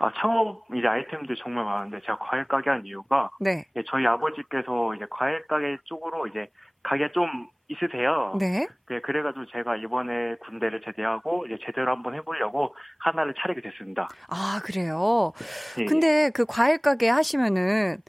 아, 창업 이제 아이템들이 정말 많은데 제가 과일 가게 한 이유가 네. 예, 저희 아버지께서 이제 과일 가게 쪽으로 이제 가게 좀 있으세요. 네. 네, 그래가지고 제가 이번에 군대를 제대하고 이제 제대로 한번 해보려고 하나를 차리게 됐습니다. 아, 그래요? 예. 근데 그 과일 가게 하시면은,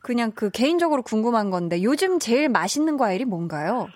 그냥 그 개인적으로 궁금한 건데, 요즘 제일 맛있는 과일이 뭔가요?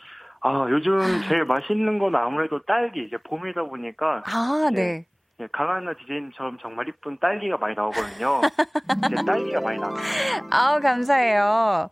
아 요즘 제일 맛있는 건 아무래도 딸기 이제 봄이다 보니까 아, 네. 네. 예, 강한나 디제이님처럼 정말 이쁜 딸기가 많이 나오거든요. 이제 딸기가 많이 나와요. 아우, 감사해요.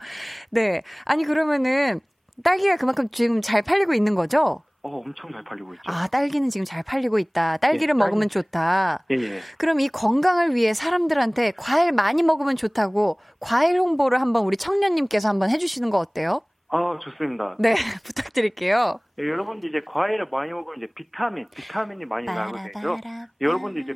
네. 아니, 그러면은, 딸기가 그만큼 지금 잘 팔리고 있는 거죠? 어 엄청 잘 팔리고 있죠. 아, 딸기는 지금 잘 팔리고 있다. 딸기를 네, 먹으면. 좋다. 예, 예. 그럼 이 건강을 위해 사람들한테 과일 많이 먹으면 좋다고 과일 홍보를 한번 우리 청년님께서 한번 해주시는 거 어때요? 아 좋습니다. 네, 부탁드릴게요. 예, 여러분들 이제 과일을 많이 먹으면 이제 비타민, 비타민이 많이 나거든요. 여러분들 이제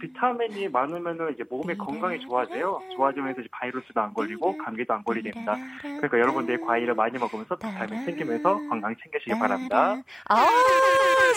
비타민이 많으면은 이제 몸의 건강이 좋아져요. 좋아지면서 이제 바이러스도 안 걸리고 감기도 안 걸리게 됩니다. 그러니까 여러분들이 과일을 많이 먹으면서 비타민 챙기면서 건강 챙기시기 바랍니다. 아,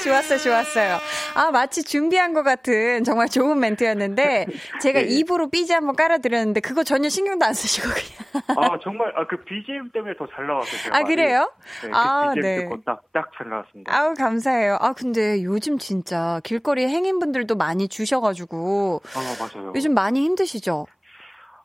좋았어요, 좋았어요. 아, 마치 준비한 것 같은 정말 좋은 멘트였는데, 제가 네. 입으로 삐지 한번 깔아드렸는데, 그거 전혀 신경도 안 쓰시고 그냥. 아 정말 아, 그 BGM 때문에 더 잘 나왔어요. 아. 그래요? 네, 그 아, BGM 네. 듣고 딱 딱 잘 나왔 습니다. 아우, 감사해요. 아, 근데 요즘 진짜 길거리에 행인분들도 많이 주셔가지고, 아 맞아요. 요즘 많이 힘드시죠?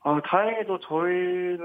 아 다행히도 저희는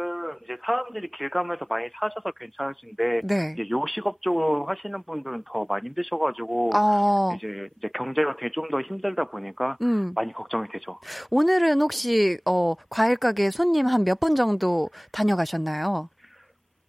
이제 사람들이 길 가면서 많이 사셔서 괜찮으신데 네. 이제 요식업 쪽으로 하시는 분들은 더 많이 힘드셔가지고 아, 이제 이제 경제가 되게 좀 더 힘들다 보니까 음. 많이 걱정이 되죠. 오늘은 혹시, 어, 과일 가게 손님 한 몇 분 정도 다녀가셨나요?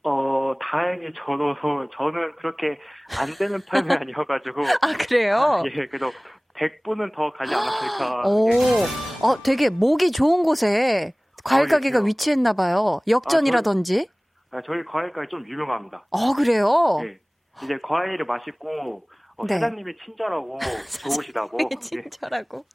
어 다행히 저도 저는 그렇게 안 되는 편이 아니어가지고 아, 그래요? 예 그래도 100분은 더 가지 않았을까. 오, 예. 어, 되게 목이 좋은 곳에 과일 가게가 위치했나 봐요. 역전이라든지. 아, 저희, 저희 과일 가게 좀 유명합니다. 어, 그래요? 네. 이제 과일을 맛있고 어, 네. 사장님이 친절하고 좋으시다고. 네. 친절하고.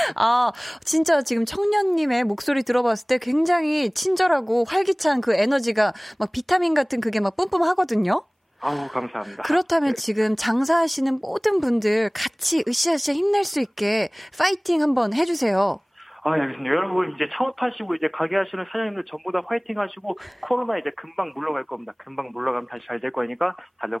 아, 진짜 지금 청년님의 목소리 들어봤을 때 굉장히 친절하고 활기찬 그 에너지가 막 비타민 같은 그게 막 뿜뿜 하거든요. 아우, 감사합니다. 그렇다면 네. 지금 장사하시는 모든 분들 같이 으쌰으쌰 힘낼 수 있게 파이팅 한번 해주세요. 아, 예, 알겠습니다. 여러분 이제 창업하시고 이제 가게 하시는 사장님들 전부 다 화이팅 하시고 코로나 이제 금방 물러갈 겁니다. 금방 물러가면 다시 잘 될 거니까 다들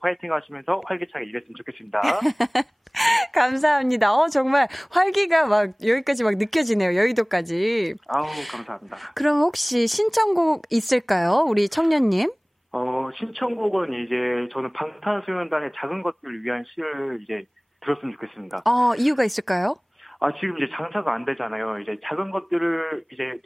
화이팅 하시면서 활기차게 일했으면 좋겠습니다. 감사합니다. 어, 정말 활기가 막 여기까지 막 느껴지네요. 여의도까지. 아우, 감사합니다. 그럼 혹시 신청곡 있을까요? 우리 청년님? 어, 신청곡은 이제 저는 방탄소년단의 작은 것들을 위한 시를 이제 들었으면 좋겠습니다. 어, 이유가 있을까요? 아, 지금 이제 장사가 안 되잖아요. 이제 작은 것들을, 이제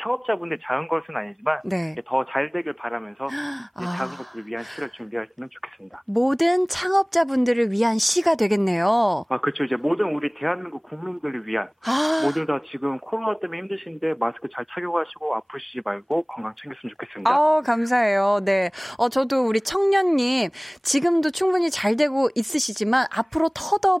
창업자분들 작은 것은 아니지만, 네. 더 잘 되길 바라면서, 아. 작은 것들을 위한 시를 준비하시면 좋겠습니다. 모든 창업자분들을 위한 시가 되겠네요. 아, 그렇죠. 이제 모든 우리 대한민국 국민들을 위한, 아. 모두 다 지금 코로나 때문에 힘드신데, 마스크 잘 착용하시고, 아프시지 말고, 건강 챙겼으면 좋겠습니다. 아, 감사해요. 네. 어, 저도 우리 청년님, 지금도 충분히 잘 되고 있으시지만, 앞으로 터더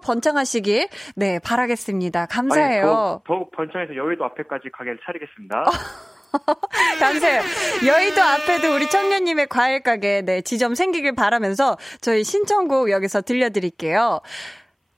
번창하시길, 네, 바라겠습니다. 감사합니다. 감사해요. 더욱, 더욱 번창해서 여의도 앞에까지 가게를 차리겠습니다. 감사해요. 여의도 앞에도 우리 청년님의 과일 가게, 네, 지점 생기길 바라면서 저희 신청곡 여기서 들려드릴게요.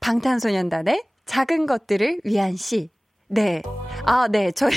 방탄소년단의 작은 것들을 위한 시. 네. 아, 네. 저희.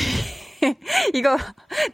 이거,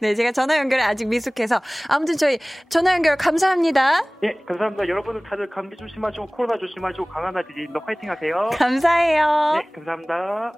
네, 제가 전화 연결을 아직 미숙해서. 아무튼 저희 전화 연결 감사합니다. 네, 감사합니다. 여러분들 다들 감기 조심하시고, 코로나 조심하시고, 강하나 디디님도 화이팅 하세요. 감사해요. 네, 감사합니다.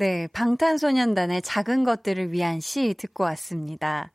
네, 방탄소년단의 작은 것들을 위한 시 듣고 왔습니다.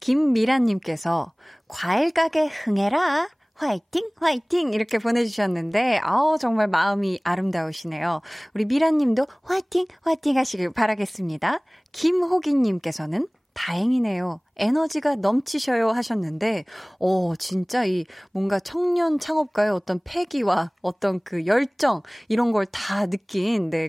김미란님께서 과일 가게 흥해라. 화이팅, 화이팅! 이렇게 보내주셨는데, 아우, 정말 마음이 아름다우시네요. 우리 미란님도 화이팅, 화이팅 하시길 바라겠습니다. 김호기님께서는 다행이네요. 에너지가 넘치셔요 하셨는데, 어, 진짜 이 뭔가 청년 창업가의 어떤 패기와 어떤 그 열정, 이런 걸 다 느낀, 네,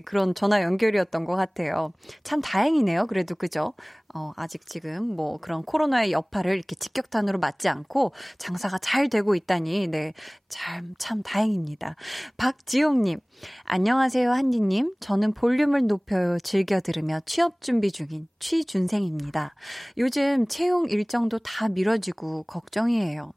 그런 전화 연결이었던 것 같아요. 참 다행이네요. 그래도 그죠? 어, 아직 지금 뭐 그런 코로나의 여파를 이렇게 직격탄으로 맞지 않고 장사가 잘 되고 있다니, 네, 참, 참 다행입니다. 박지용님, 안녕하세요, 한디님. 저는 볼륨을 높여요, 즐겨 들으며 취업 준비 중인 취준생입니다. 요즘 채용 일정도 다 미뤄지고 걱정이에요.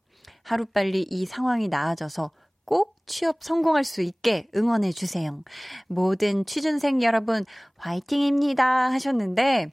하루빨리 이 상황이 나아져서 꼭 취업 성공할 수 있게 응원해 주세요. 모든 취준생 여러분, 화이팅입니다. 하셨는데,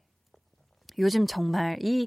요즘 정말 이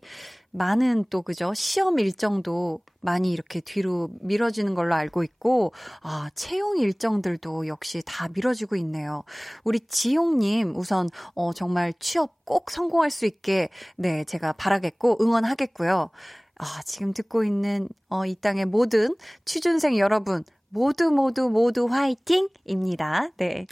많은 또 그죠 시험 일정도 많이 이렇게 뒤로 미뤄지는 걸로 알고 있고 아 채용 일정들도 역시 다 미뤄지고 있네요. 우리 지용님 우선 어 정말 취업 꼭 성공할 수 있게 네 제가 바라겠고 응원하겠고요. 아 지금 듣고 있는 어 이 땅의 모든 취준생 여러분 모두 모두 모두 화이팅입니다. 네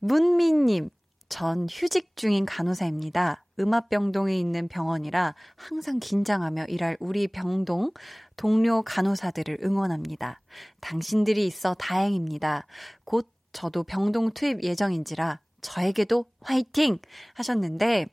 문민님 전 휴직 중인 간호사입니다. 음압병동에 있는 병원이라 항상 긴장하며 일할 우리 병동 동료 간호사들을 응원합니다. 당신들이 있어 다행입니다. 곧 저도 병동 투입 예정인지라 저에게도 화이팅! 하셨는데,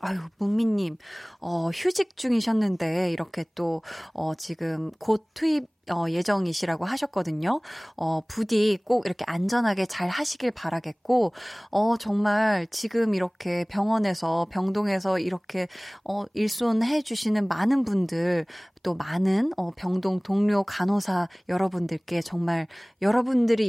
아유, 문미님, 어, 휴직 중이셨는데, 이렇게 또, 어, 지금 곧 투입 어, 예정이시라고 하셨거든요. 어, 부디 꼭 이렇게 안전하게 잘 하시길 바라겠고, 어, 정말 지금 이렇게 병원에서, 병동에서 이렇게, 어, 일손해 주시는 많은 분들, 또 많은, 어, 병동 동료 간호사 여러분들께 정말 여러분들이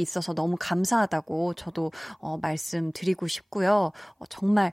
있어서 너무 감사하다고 저도, 어, 말씀드리고 싶고요. 어, 정말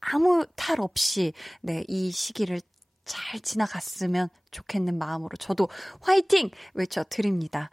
아무 탈 없이, 네, 이 시기를 잘 지나갔으면 좋겠는 마음으로 저도 화이팅! 외쳐드립니다.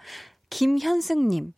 김현승님,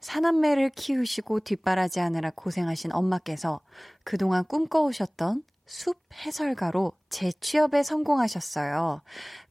사남매를 키우시고 뒷바라지 하느라 고생하신 엄마께서 그동안 꿈꿔오셨던 숲 해설가로 재취업에 성공하셨어요.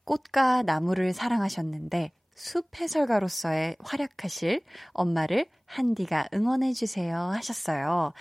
꽃과 나무를 사랑하셨는데 숲 해설가로서의 활약하실 엄마를 한디가 응원해주세요 하셨어요.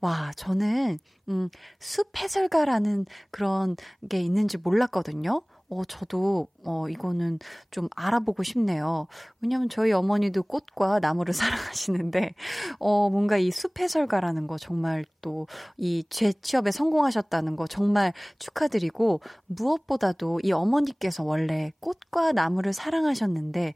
와, 저는, 음, 숲 해설가라는 그런 게 있는지 몰랐거든요. 어, 저도, 어, 이거는 좀 알아보고 싶네요. 왜냐면 저희 어머니도 꽃과 나무를 사랑하시는데, 어, 뭔가 이 숲해설가라는 거 정말 또이 재취업에 성공하셨다는 거 정말 축하드리고, 무엇보다도 이 어머니께서 원래 꽃과 나무를 사랑하셨는데,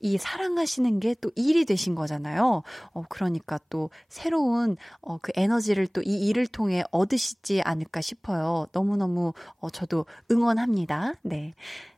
이 사랑하시는 게 또 일이 되신 거잖아요. 어, 그러니까 또 새로운 어, 그 에너지를 또 이 일을 통해 얻으시지 않을까 싶어요. 너무너무 어, 저도 응원합니다. 네.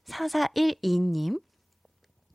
4412님.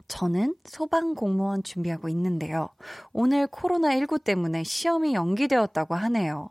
저는 소방 공무원 준비하고 있는데요. 오늘 코로나19 때문에 시험이 연기되었다고 하네요.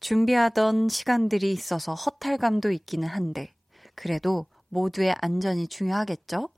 준비하던 시간들이 있어서 허탈감도 있기는 한데, 그래도 모두의 안전이 중요하겠죠?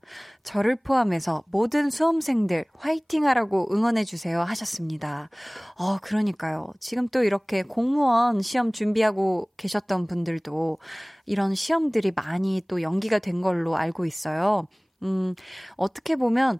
저를 포함해서 모든 수험생들 화이팅 하라고 응원해주세요 하셨습니다. 어, 그러니까요. 지금 또 이렇게 공무원 시험 준비하고 계셨던 분들도 이런 시험들이 많이 또 연기가 된 걸로 알고 있어요. 음, 어떻게 보면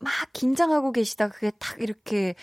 막 긴장하고 계시다 그게 탁 이렇게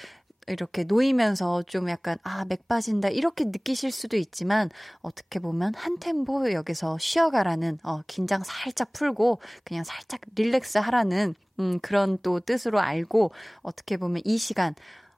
이렇게 놓이면서 좀 약간, 아, 맥 빠진다, 이렇게 느끼실 수도 있지만, 어떻게 보면 한 템포 여기서 쉬어가라는, 어, 긴장 살짝 풀고, 그냥 살짝 릴렉스 하라는, 음, 그런 또 뜻으로 알고, 어떻게 보면 이 시간,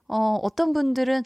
어, 어떤 분들은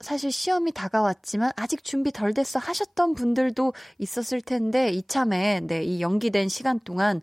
사실 시험이 다가왔지만 아직 준비 덜 됐어 하셨던 분들도 있었을 텐데 이참에 네, 이 연기된 시간 동안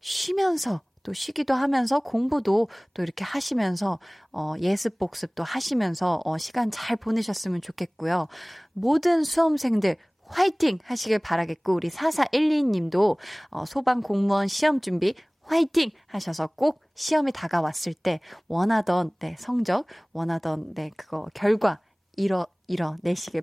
쉬면서 또 쉬기도 하면서 공부도 또 이렇게 하시면서 어 예습 복습도 하시면서 어 시간 잘 보내셨으면 좋겠고요. 모든 수험생들 화이팅 하시길 바라겠고 우리 4412님도 어 소방 공무원 시험 준비 화이팅 하셔서 꼭 시험이 다가왔을 때 원하던 네 성적 원하던 네 그거 결과 이뤄 이뤄 내시길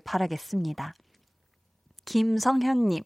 바라겠습니다. 김성현님,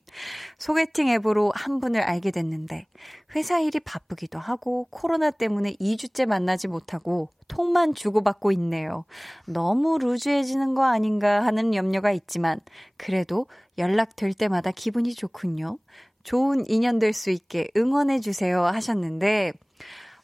소개팅 앱으로 한 분을 알게 됐는데, 회사 일이 바쁘기도 하고, 코로나 때문에 2주째 만나지 못하고, 통만 주고받고 있네요. 너무 루즈해지는 거 아닌가 하는 염려가 있지만, 그래도 연락될 때마다 기분이 좋군요. 좋은 인연 될 수 있게 응원해주세요 하셨는데,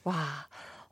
와,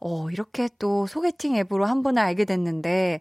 어, 이렇게 또 소개팅 앱으로 한 분을 알게 됐는데,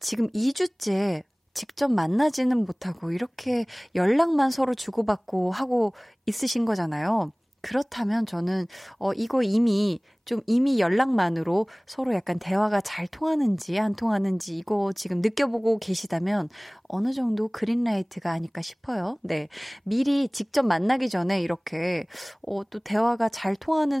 지금 2주째 직접 만나지는 못하고 이렇게 연락만 서로 주고받고 하고 있으신 거잖아요. 그렇다면 저는 어 이거 이미 좀 이미 연락만으로 서로 약간 대화가 잘 통하는지 안 통하는지 이거 지금 느껴보고 계시다면 어느 정도 그린라이트가 아닐까 싶어요. 네. 미리 직접 만나기 전에 이렇게 어또 대화가 잘 통하는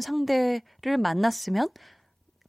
상대를 만났으면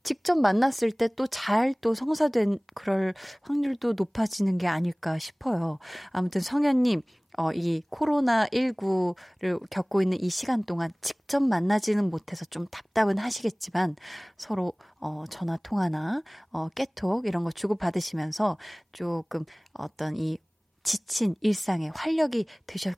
직접 만났을 때 또 잘또 또 성사된 그럴 확률도 높아지는 게 아닐까 싶어요. 아무튼 성현님, 어, 이 코로나19를 겪고 있는 이 시간 동안 직접 만나지는 못해서 좀 답답은 하시겠지만 서로, 어, 전화 통화나, 어, 깨톡 이런 거 주고받으시면서 조금 어떤 이 지친 일상에 활력이 되셨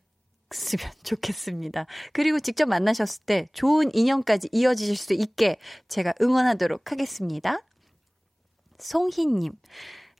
으면 좋겠습니다. 그리고 직접 만나셨을 때 좋은 인연까지 이어지실 수 있게 제가 응원하도록 하겠습니다. 송희님,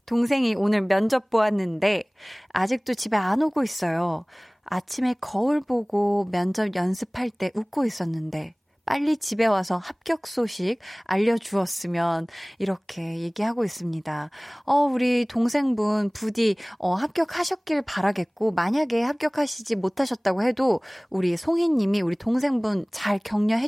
동생이 오늘 면접 보았는데 아직도 집에 안 오고 있어요. 아침에 거울 보고 면접 연습할 때 웃고 있었는데 빨리 집에 와서 합격 소식 알려주었으면 이렇게 얘기하고 있습니다. 어, 우리 동생분 부디 어, 합격하셨길 바라겠고 만약에 합격하시지 못하셨다고 해도 우리 송희님이 우리 동생분 잘 격려해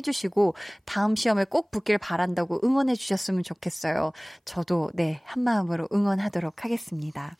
주시고 다음 시험에 꼭 붙길 바란다고 응원해 주셨으면 좋겠어요. 저도 네, 한마음으로 응원하도록 하겠습니다.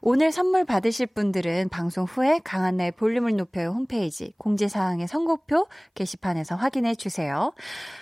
오늘 선물 받으실 분들은 방송 후에 강한나의 볼륨을 높여요 홈페이지 공지사항의 선곡표 게시판에서 확인해 주세요.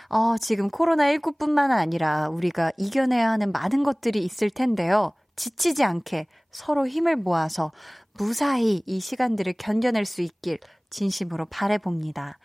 어, 지금 코로나19뿐만 아니라 우리가 이겨내야 하는 많은 것들이 있을 텐데요. 지치지 않게 서로 힘을 모아서 무사히 이 시간들을 견뎌낼 수 있길 진심으로 바래봅니다.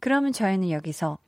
그러면 저희는 여기서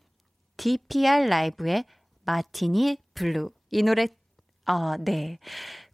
DPR 라이브의 마티니 블루 이 노래 어, 네.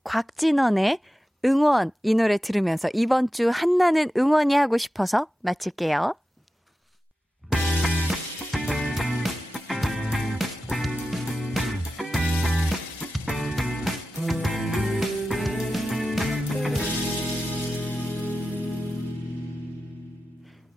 곽진언의 응원 이 노래 들으면서 이번 주 한나는 응원이 하고 싶어서 마칠게요.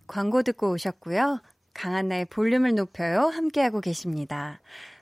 광고 듣고 오셨고요. 강한나의 볼륨을 높여요. 함께하고 계십니다.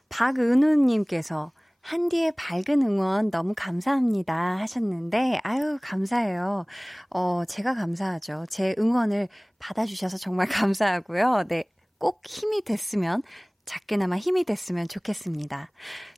박은우님께서 한디의 밝은 응원 너무 감사합니다 하셨는데, 아유, 감사해요. 어, 제가 감사하죠. 제 응원을 받아주셔서 정말 감사하고요. 네, 꼭 힘이 됐으면, 작게나마 힘이 됐으면 좋겠습니다.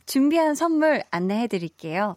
준비한 선물 안내해 드릴게요.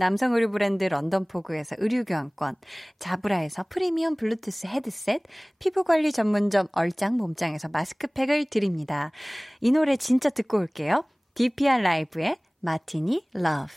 남성 의류 브랜드 런던포그에서 의류 교환권, 자브라에서 프리미엄 블루투스 헤드셋, 피부 관리 전문점 얼짱 몸짱에서 마스크팩을 드립니다. 이 노래 진짜 듣고 올게요. DPR 라이브의 마티니 러브.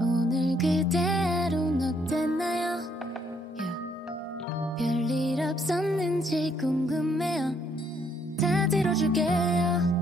오늘 그대로는 어땠나요? Yeah. 별일 없었는지 궁금해요. 다 들어줄게요.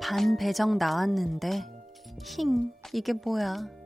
반 배정 나왔는데, 힝, 이게 뭐야.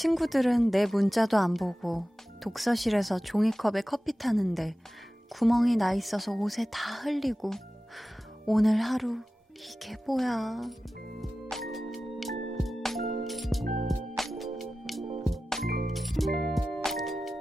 친구들은 내 문자도 안 보고 독서실에서 종이컵에 커피 타는데 구멍이 나 있어서 옷에 다 흘리고 오늘 하루 이게 뭐야.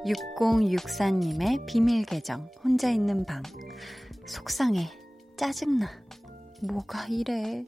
6064님의 비밀 계정, 혼자 있는 방. 속상해. 짜증나. 뭐가 이래.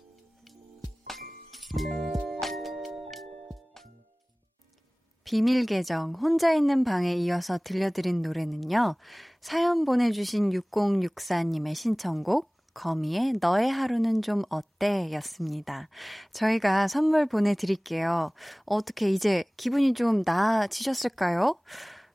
비밀 계정 혼자 있는 방에 이어서 들려드린 노래는요. 사연 보내주신 6064님의 신청곡 거미의 너의 하루는 좀 어때? 였습니다. 저희가 선물 보내드릴게요. 어떻게 이제 기분이 좀 나아지셨을까요?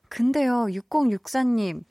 근데요, 6064님.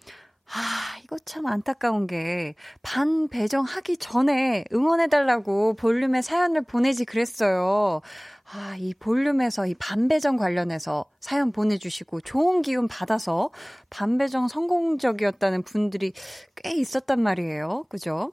아, 이거 참 안타까운 게, 반 배정하기 전에 응원해달라고 볼륨에 사연을 보내지 그랬어요. 아, 이 볼륨에서 이 반배정 관련해서 사연 보내주시고 좋은 기운 받아서 반배정 성공적이었다는 분들이 꽤 있었단 말이에요. 그죠?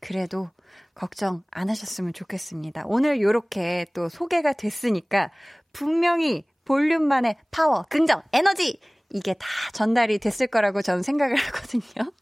그래도 걱정 안 하셨으면 좋겠습니다. 오늘 요렇게 또 소개가 됐으니까 분명히 볼륨만의 파워, 긍정, 에너지! 이게 다 전달이 됐을 거라고 저는 생각을 하거든요.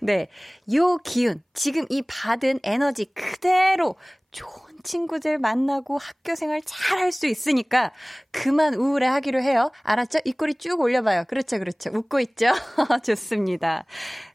네. 요 기운, 지금 이 받은 에너지 그대로 좋은 친구들 만나고 학교 생활 잘 할 수 있으니까 그만 우울해 하기로 해요. 알았죠? 입꼬리 쭉 올려봐요. 그렇죠, 그렇죠. 웃고 있죠? 좋습니다.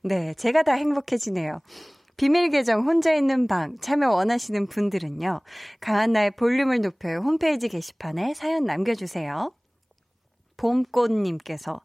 네. 제가 다 행복해지네요. 비밀 계정 혼자 있는 방 참여 원하시는 분들은요. 강한나의 볼륨을 높여요 홈페이지 게시판에 사연 남겨주세요. 봄꽃님께서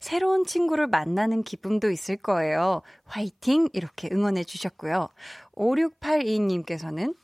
새로운 친구를 만나는 기쁨도 있을 거예요. 화이팅! 이렇게 응원해 주셨고요. 5682님께서는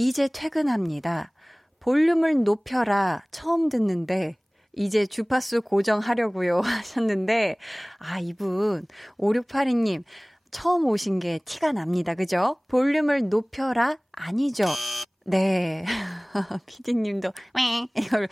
이제 퇴근합니다. 볼륨을 높여라. 처음 듣는데 이제 주파수 고정하려고요 하셨는데 아 이분 5682님 처음 오신 게 티가 납니다. 그죠? 볼륨을 높여라 아니죠. 네. 피디님도 이걸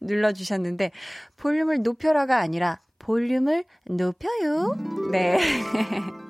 눌러 주셨는데 볼륨을 높여라가 아니라 볼륨을 높여요. 네.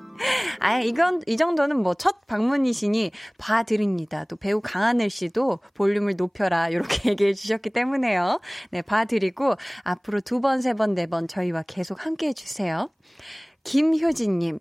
아, 이건, 이 정도는 뭐 첫 방문이시니 봐드립니다. 또 배우 강하늘 씨도 볼륨을 높여라, 이렇게 얘기해 주셨기 때문에요. 네, 봐드리고, 앞으로 두 번, 세 번, 네 번 저희와 계속 함께 해주세요. 김효진님,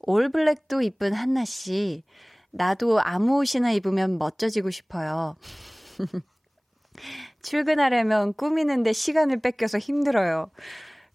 올블랙도 이쁜 한나 씨, 나도 아무 옷이나 입으면 멋져지고 싶어요. 출근하려면 꾸미는데 시간을 뺏겨서 힘들어요.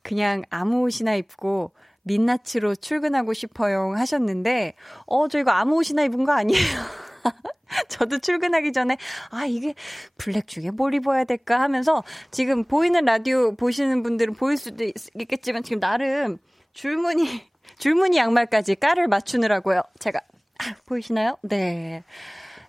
그냥 아무 옷이나 입고 민낯으로 출근하고 싶어요 하셨는데, 어, 저 이거 아무 옷이나 입은 거 아니에요? 저도 출근하기 전에, 아, 이게 블랙 중에 뭘 입어야 될까 하면서 지금 보이는 라디오 보시는 분들은 보일 수도 있, 겠지만 지금 나름 줄무늬, 줄무늬 양말까지 깔을 맞추느라고요. 제가, 아, 보이시나요? 네.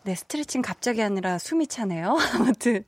네, 스트레칭 갑자기 하느라 숨이 차네요. 아무튼.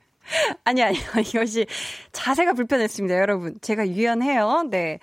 아니, 아니요. 이것이 자세가 불편했습니다, 여러분. 제가 유연해요. 네.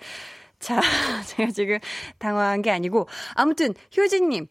자, 제가 지금 당황한 게 아니고, 아무튼, 효진님,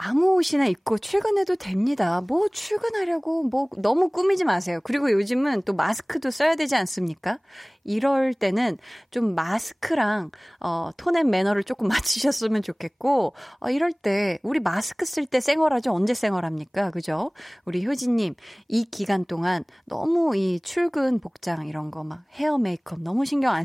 아무 옷이나 입고 출근해도 됩니다. 뭐 출근하려고 뭐 너무 꾸미지 마세요. 그리고 요즘은 또 마스크도 써야 되지 않습니까? 이럴 때는 좀 마스크랑 어 톤앤 매너를 조금 맞추셨으면 좋겠고 어 이럴 때 우리 마스크 쓸 때 쌩얼하죠. 언제 쌩얼합니까? 그죠? 우리 효진 님, 이 기간 동안 너무 이 출근 복장 이런 거 막 헤어 메이크업 너무 신경 안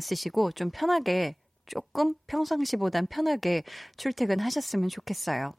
쓰시고 좀 편하게 조금 평상시보단 편하게 출퇴근하셨으면 좋겠어요.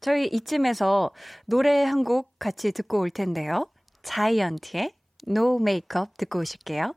저희 이쯤에서 노래 한 곡 같이 듣고 올 텐데요. 자이언티의 No Makeup 듣고 오실게요.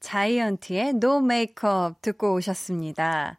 자이언티의 No Makeup 듣고 오셨습니다.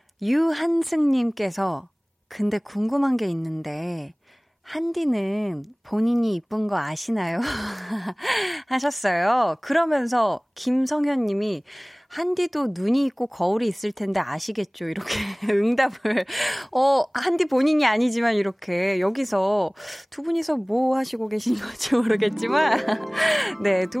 유한승님께서 근데 궁금한 게 있는데 한디는 본인이 이쁜 거 아시나요? 하셨어요. 그러면서 김성현 님이 한디도 눈이 있고 거울이 있을 텐데 아시겠죠? 이렇게 응답을. 어, 한디 본인이 아니지만 이렇게 여기서 두 분이서 뭐 하시고 계신 건지 모르겠지만, 네, 두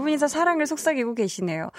분이서 사랑을 속삭이고 계시네요.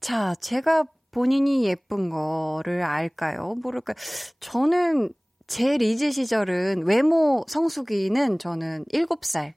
자, 제가 본인이 예쁜 거를 알까요? 모를까요? 저는 제 리즈 시절은 외모 성수기는 저는 7살,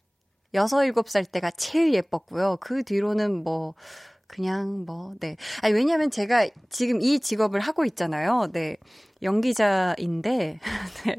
6, 7살 때가 제일 예뻤고요. 그 뒤로는 뭐, 그냥 뭐, 네. 아니, 왜냐면 제가 지금 이 직업을 하고 있잖아요. 네. 연기자인데, 네.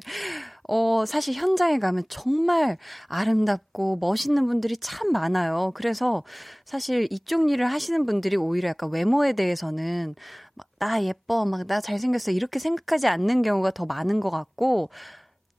어, 사실 현장에 가면 정말 아름답고 멋있는 분들이 참 많아요. 그래서 사실 이쪽 일을 하시는 분들이 오히려 약간 외모에 대해서는 막, 나 예뻐, 막, 나 잘생겼어. 이렇게 생각하지 않는 경우가 더 많은 것 같고,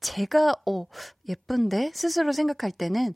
제가, 어, 예쁜데? 스스로 생각할 때는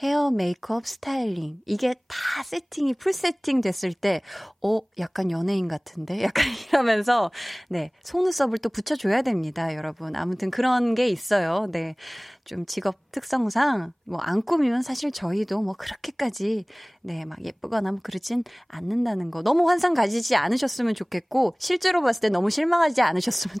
헤어, 메이크업, 스타일링. 이게 다 세팅이 full 세팅 됐을 때, 어, 약간 연예인 같은데? 약간 이러면서, 네, 속눈썹을 또 붙여줘야 됩니다, 여러분. 아무튼 그런 게 있어요. 네. 좀 직업 특성상, 뭐, 안 꾸미면 사실 저희도 뭐, 그렇게까지, 네, 막 예쁘거나 뭐, 그러진 않는다는 거. 너무 환상 가지지 않으셨으면 좋겠고, 실제로 봤을 때 너무 실망하지 않으셨으면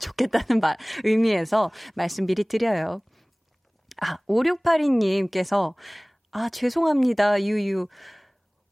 좋겠다는 말, 의미에서 말씀 미리 드려요. 아, 5682님께서 아, 죄송합니다, 유유.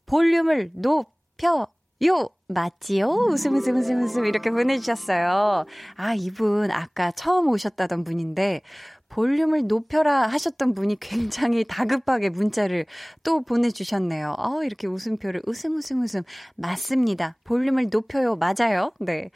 볼륨을 높여! 요! 맞지요? 웃음, 웃음, 웃음, 웃음. 이렇게 보내주셨어요. 아, 이분 아까 처음 오셨다던 분인데, 볼륨을 높여라 하셨던 분이 굉장히 다급하게 문자를 또 보내주셨네요. 어, 이렇게 웃음표를 웃음, 웃음, 웃음. 맞습니다. 볼륨을 높여요. 맞아요. 네.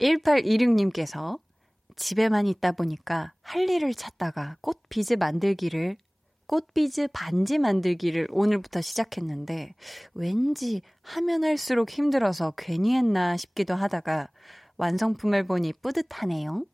1826님께서 집에만 있다 보니까 할 일을 찾다가 꽃비즈 만들기를 꽃비즈 반지 만들기를 오늘부터 시작했는데 왠지 하면 할수록 힘들어서 괜히 했나 싶기도 하다가 완성품을 보니 뿌듯하네요.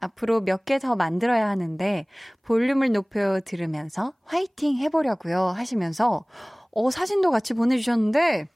앞으로 몇 개 더 만들어야 하는데 볼륨을 높여 들으면서 화이팅 해보려고요 하시면서 어, 사진도 같이 보내주셨는데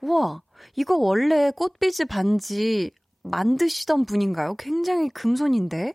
우와 이거 원래 꽃비즈 반지 만드시던 분인가요? 굉장히 금손인데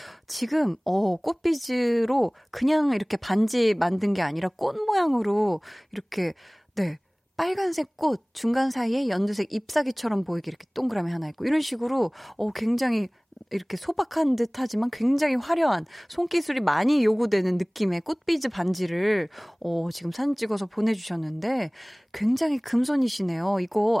지금 어 꽃비즈로 그냥 이렇게 반지 만든 게 아니라 꽃 모양으로 이렇게 네 빨간색 꽃 중간 사이에 연두색 잎사귀처럼 보이게 이렇게 동그라미 하나 있고 이런 식으로 어 굉장히 이렇게 소박한 듯 하지만 굉장히 화려한 손기술이 많이 요구되는 느낌의 꽃비즈 반지를 어 지금 사진 찍어서 보내주셨는데 굉장히 금손이시네요. 이거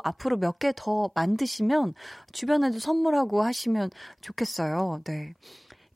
앞으로 몇 개 더 만드시면 주변에도 선물하고 하시면 좋겠어요. 네.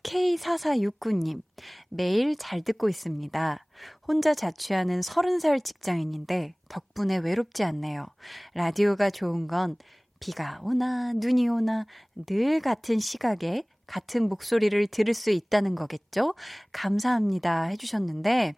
K4469님, 매일 잘 듣고 있습니다. 혼자 자취하는 30살 직장인인데 덕분에 외롭지 않네요. 라디오가 좋은 건 비가 오나 눈이 오나 늘 같은 시각에 같은 목소리를 들을 수 있다는 거겠죠? 감사합니다 해주셨는데,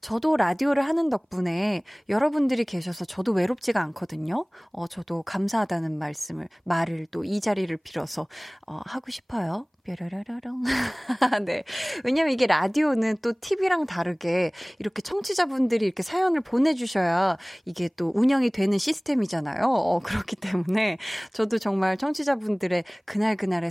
저도 라디오를 하는 덕분에 여러분들이 계셔서 저도 외롭지가 않거든요. 어, 저도 감사하다는 말씀을, 말을 또 이 자리를 빌어서, 어, 하고 싶어요. 뾰로로로롱. 네. 왜냐면 이게 라디오는 또 TV랑 다르게 이렇게 청취자분들이 이렇게 사연을 보내주셔야 이게 또 운영이 되는 시스템이잖아요. 어, 그렇기 때문에 저도 정말 청취자분들의 그날그날의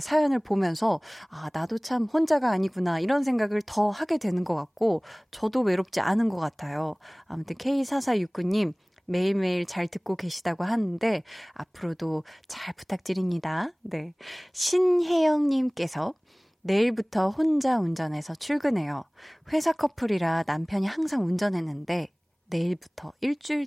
사연을 보면서 아, 나도 참 혼자가 아니구나 이런 생각을 더 하게 되는 것 같고 저도 외롭 지 않은 것 같아요. 아무튼 K4469님 매일매일 잘 듣고 계시다고 하는데 앞으로도 잘 부탁드립니다. 네. 신혜영님께서 내일부터 혼자 운전해서 출근해요. 회사 커플이라 남편이 항상 운전했는데 내일부터 일주일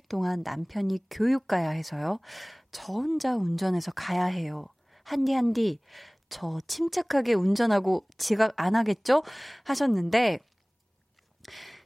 동안 남편이 교육 가야 해서요. 저 혼자 운전해서 가야 해요. 한디 한디 저 침착하게 운전하고 지각 안 하겠죠? 하셨는데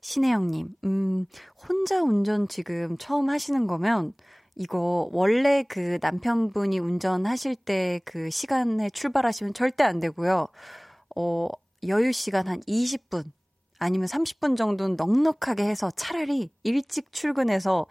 신혜영님, 음, 혼자 운전 지금 처음 하시는 거면 이거 원래 그 남편분이 운전하실 때 그 시간에 출발하시면 절대 안 되고요. 어, 여유 시간 한 20분 아니면 30분 정도는 넉넉하게 해서 차라리 일찍 출근해서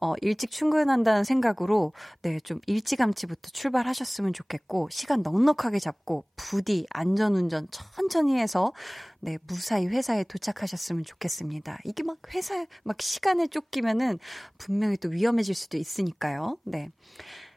어, 일찍 출근한다는 생각으로, 네, 좀 일찌감치부터 출발하셨으면 좋겠고, 시간 넉넉하게 잡고, 부디 안전운전 천천히 해서, 네, 무사히 회사에 도착하셨으면 좋겠습니다. 이게 막 회사에, 막 시간에 쫓기면은 분명히 또 위험해질 수도 있으니까요. 네.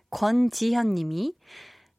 권지현 님이,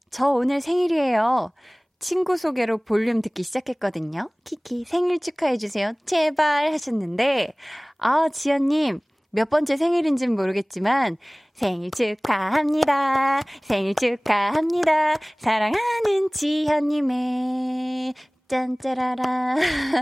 저 오늘 생일이에요. 친구 소개로 볼륨 듣기 시작했거든요. 키키 생일 축하해주세요. 제발 하셨는데, 아, 지연님, 몇 번째 생일인지는 모르겠지만 생일 축하합니다. 생일 축하합니다. 사랑하는 지현님의 짠짜라라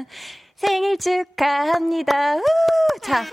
생일 축하합니다. 우! 자,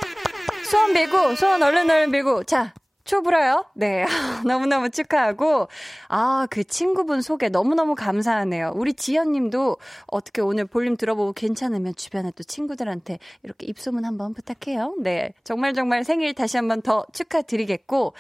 소원 빌고, 소원 얼른 얼른 빌고, 자, 초불어요? 네. 너무너무 축하하고, 아, 그 친구분 소개 너무너무 감사하네요. 우리 지연 님도 어떻게 오늘 볼륨 들어보고 괜찮으면 주변에 또 친구들한테 이렇게 입소문 한번 부탁해요. 네. 정말 정말 생일 다시 한번 더 축하드리겠고,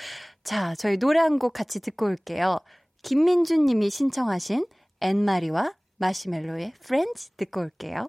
자, 저희 노래 한 곡 같이 듣고 올게요. 김민준 님이 신청하신 앤마리와 마시멜로의 프렌즈 듣고 올게요.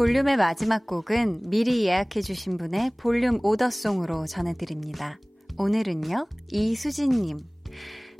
볼륨의 마지막 곡은 미리 예약해주신 분의 볼륨 오더송으로 전해드립니다. 오늘은요, 이수진님.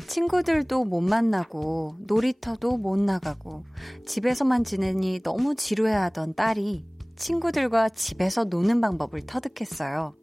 친구들도 못 만나고, 놀이터도 못 나가고, 집에서만 지내니 너무 지루해하던 딸이 친구들과 집에서 노는 방법을 터득했어요.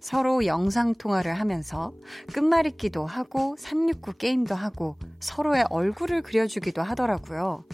서로 영상통화를 하면서 끝말잇기도 하고, 369 게임도 하고, 서로의 얼굴을 그려주기도 하더라고요.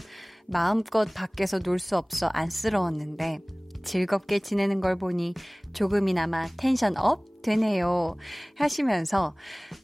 마음껏 밖에서 놀 수 없어 안쓰러웠는데 즐겁게 지내는 걸 보니 조금이나마 tension up 되네요. 하시면서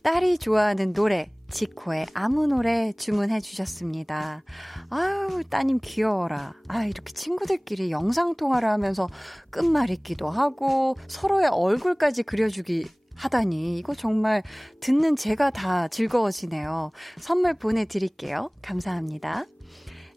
딸이 좋아하는 노래, 지코의 아무 노래 주문해 주셨습니다. 아유, 따님 귀여워라. 아, 이렇게 친구들끼리 영상통화를 하면서 끝말잇기도 하고 서로의 얼굴까지 그려주기 하다니 이거 정말 듣는 제가 다 즐거워지네요. 선물 보내드릴게요. 감사합니다.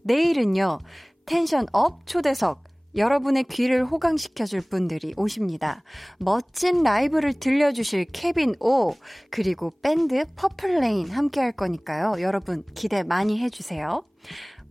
내일은요, tension up 초대석. 여러분의 귀를 호강시켜줄 분들이 오십니다. 멋진 라이브를 들려주실 케빈 오, 그리고 밴드 퍼플레인 함께 할 거니까요. 여러분 기대 많이 해주세요.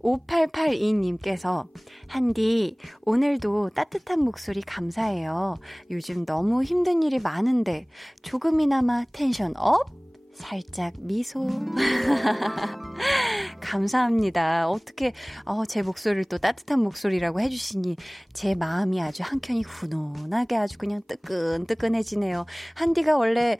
5882님께서, 한디, 오늘도 따뜻한 목소리 감사해요. 요즘 너무 힘든 일이 많은데, 조금이나마 tension up? 살짝 미소. 감사합니다. 어떻게, 어, 제 목소리를 또 따뜻한 목소리라고 해주시니 제 마음이 아주 한켠이 훈훈하게 아주 그냥 뜨끈뜨끈해지네요. 한디가 원래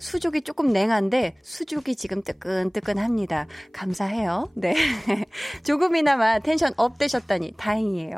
수족이 조금 냉한데 수족이 지금 뜨끈뜨끈합니다. 감사해요. 네. 조금이나마 tension up 되셨다니 다행이에요.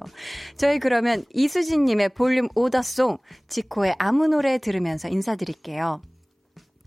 저희 그러면 이수진님의 볼륨 order song, 지코의 아무 노래 들으면서 인사드릴게요.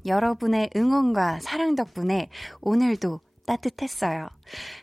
여러분의 응원과 사랑 덕분에 오늘도 따뜻했어요.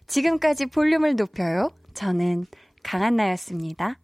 지금까지 볼륨을 높여요. 저는 강한나였습니다.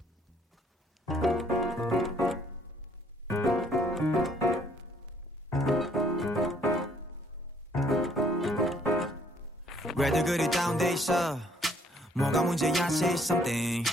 왜들 그리 다운돼 있어 뭐가 문제야 say something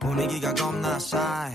분위기가 겁나 싸해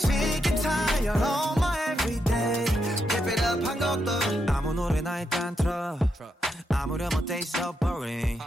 day so boring.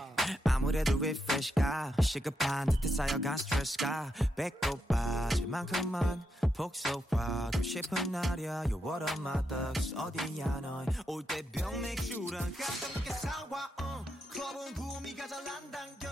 아무래도 refresh가 시급한 듯해 쌓여간 스트레스가 배꼽 빠질 만큼만 복속하고 싶은 날이야. You what up my thugs? 어디야 넌올때 병 맥주랑 가볍게 사와 uh. 클럽은 구미가 잘안 당겨.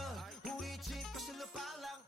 우리 집 거실로 빨랑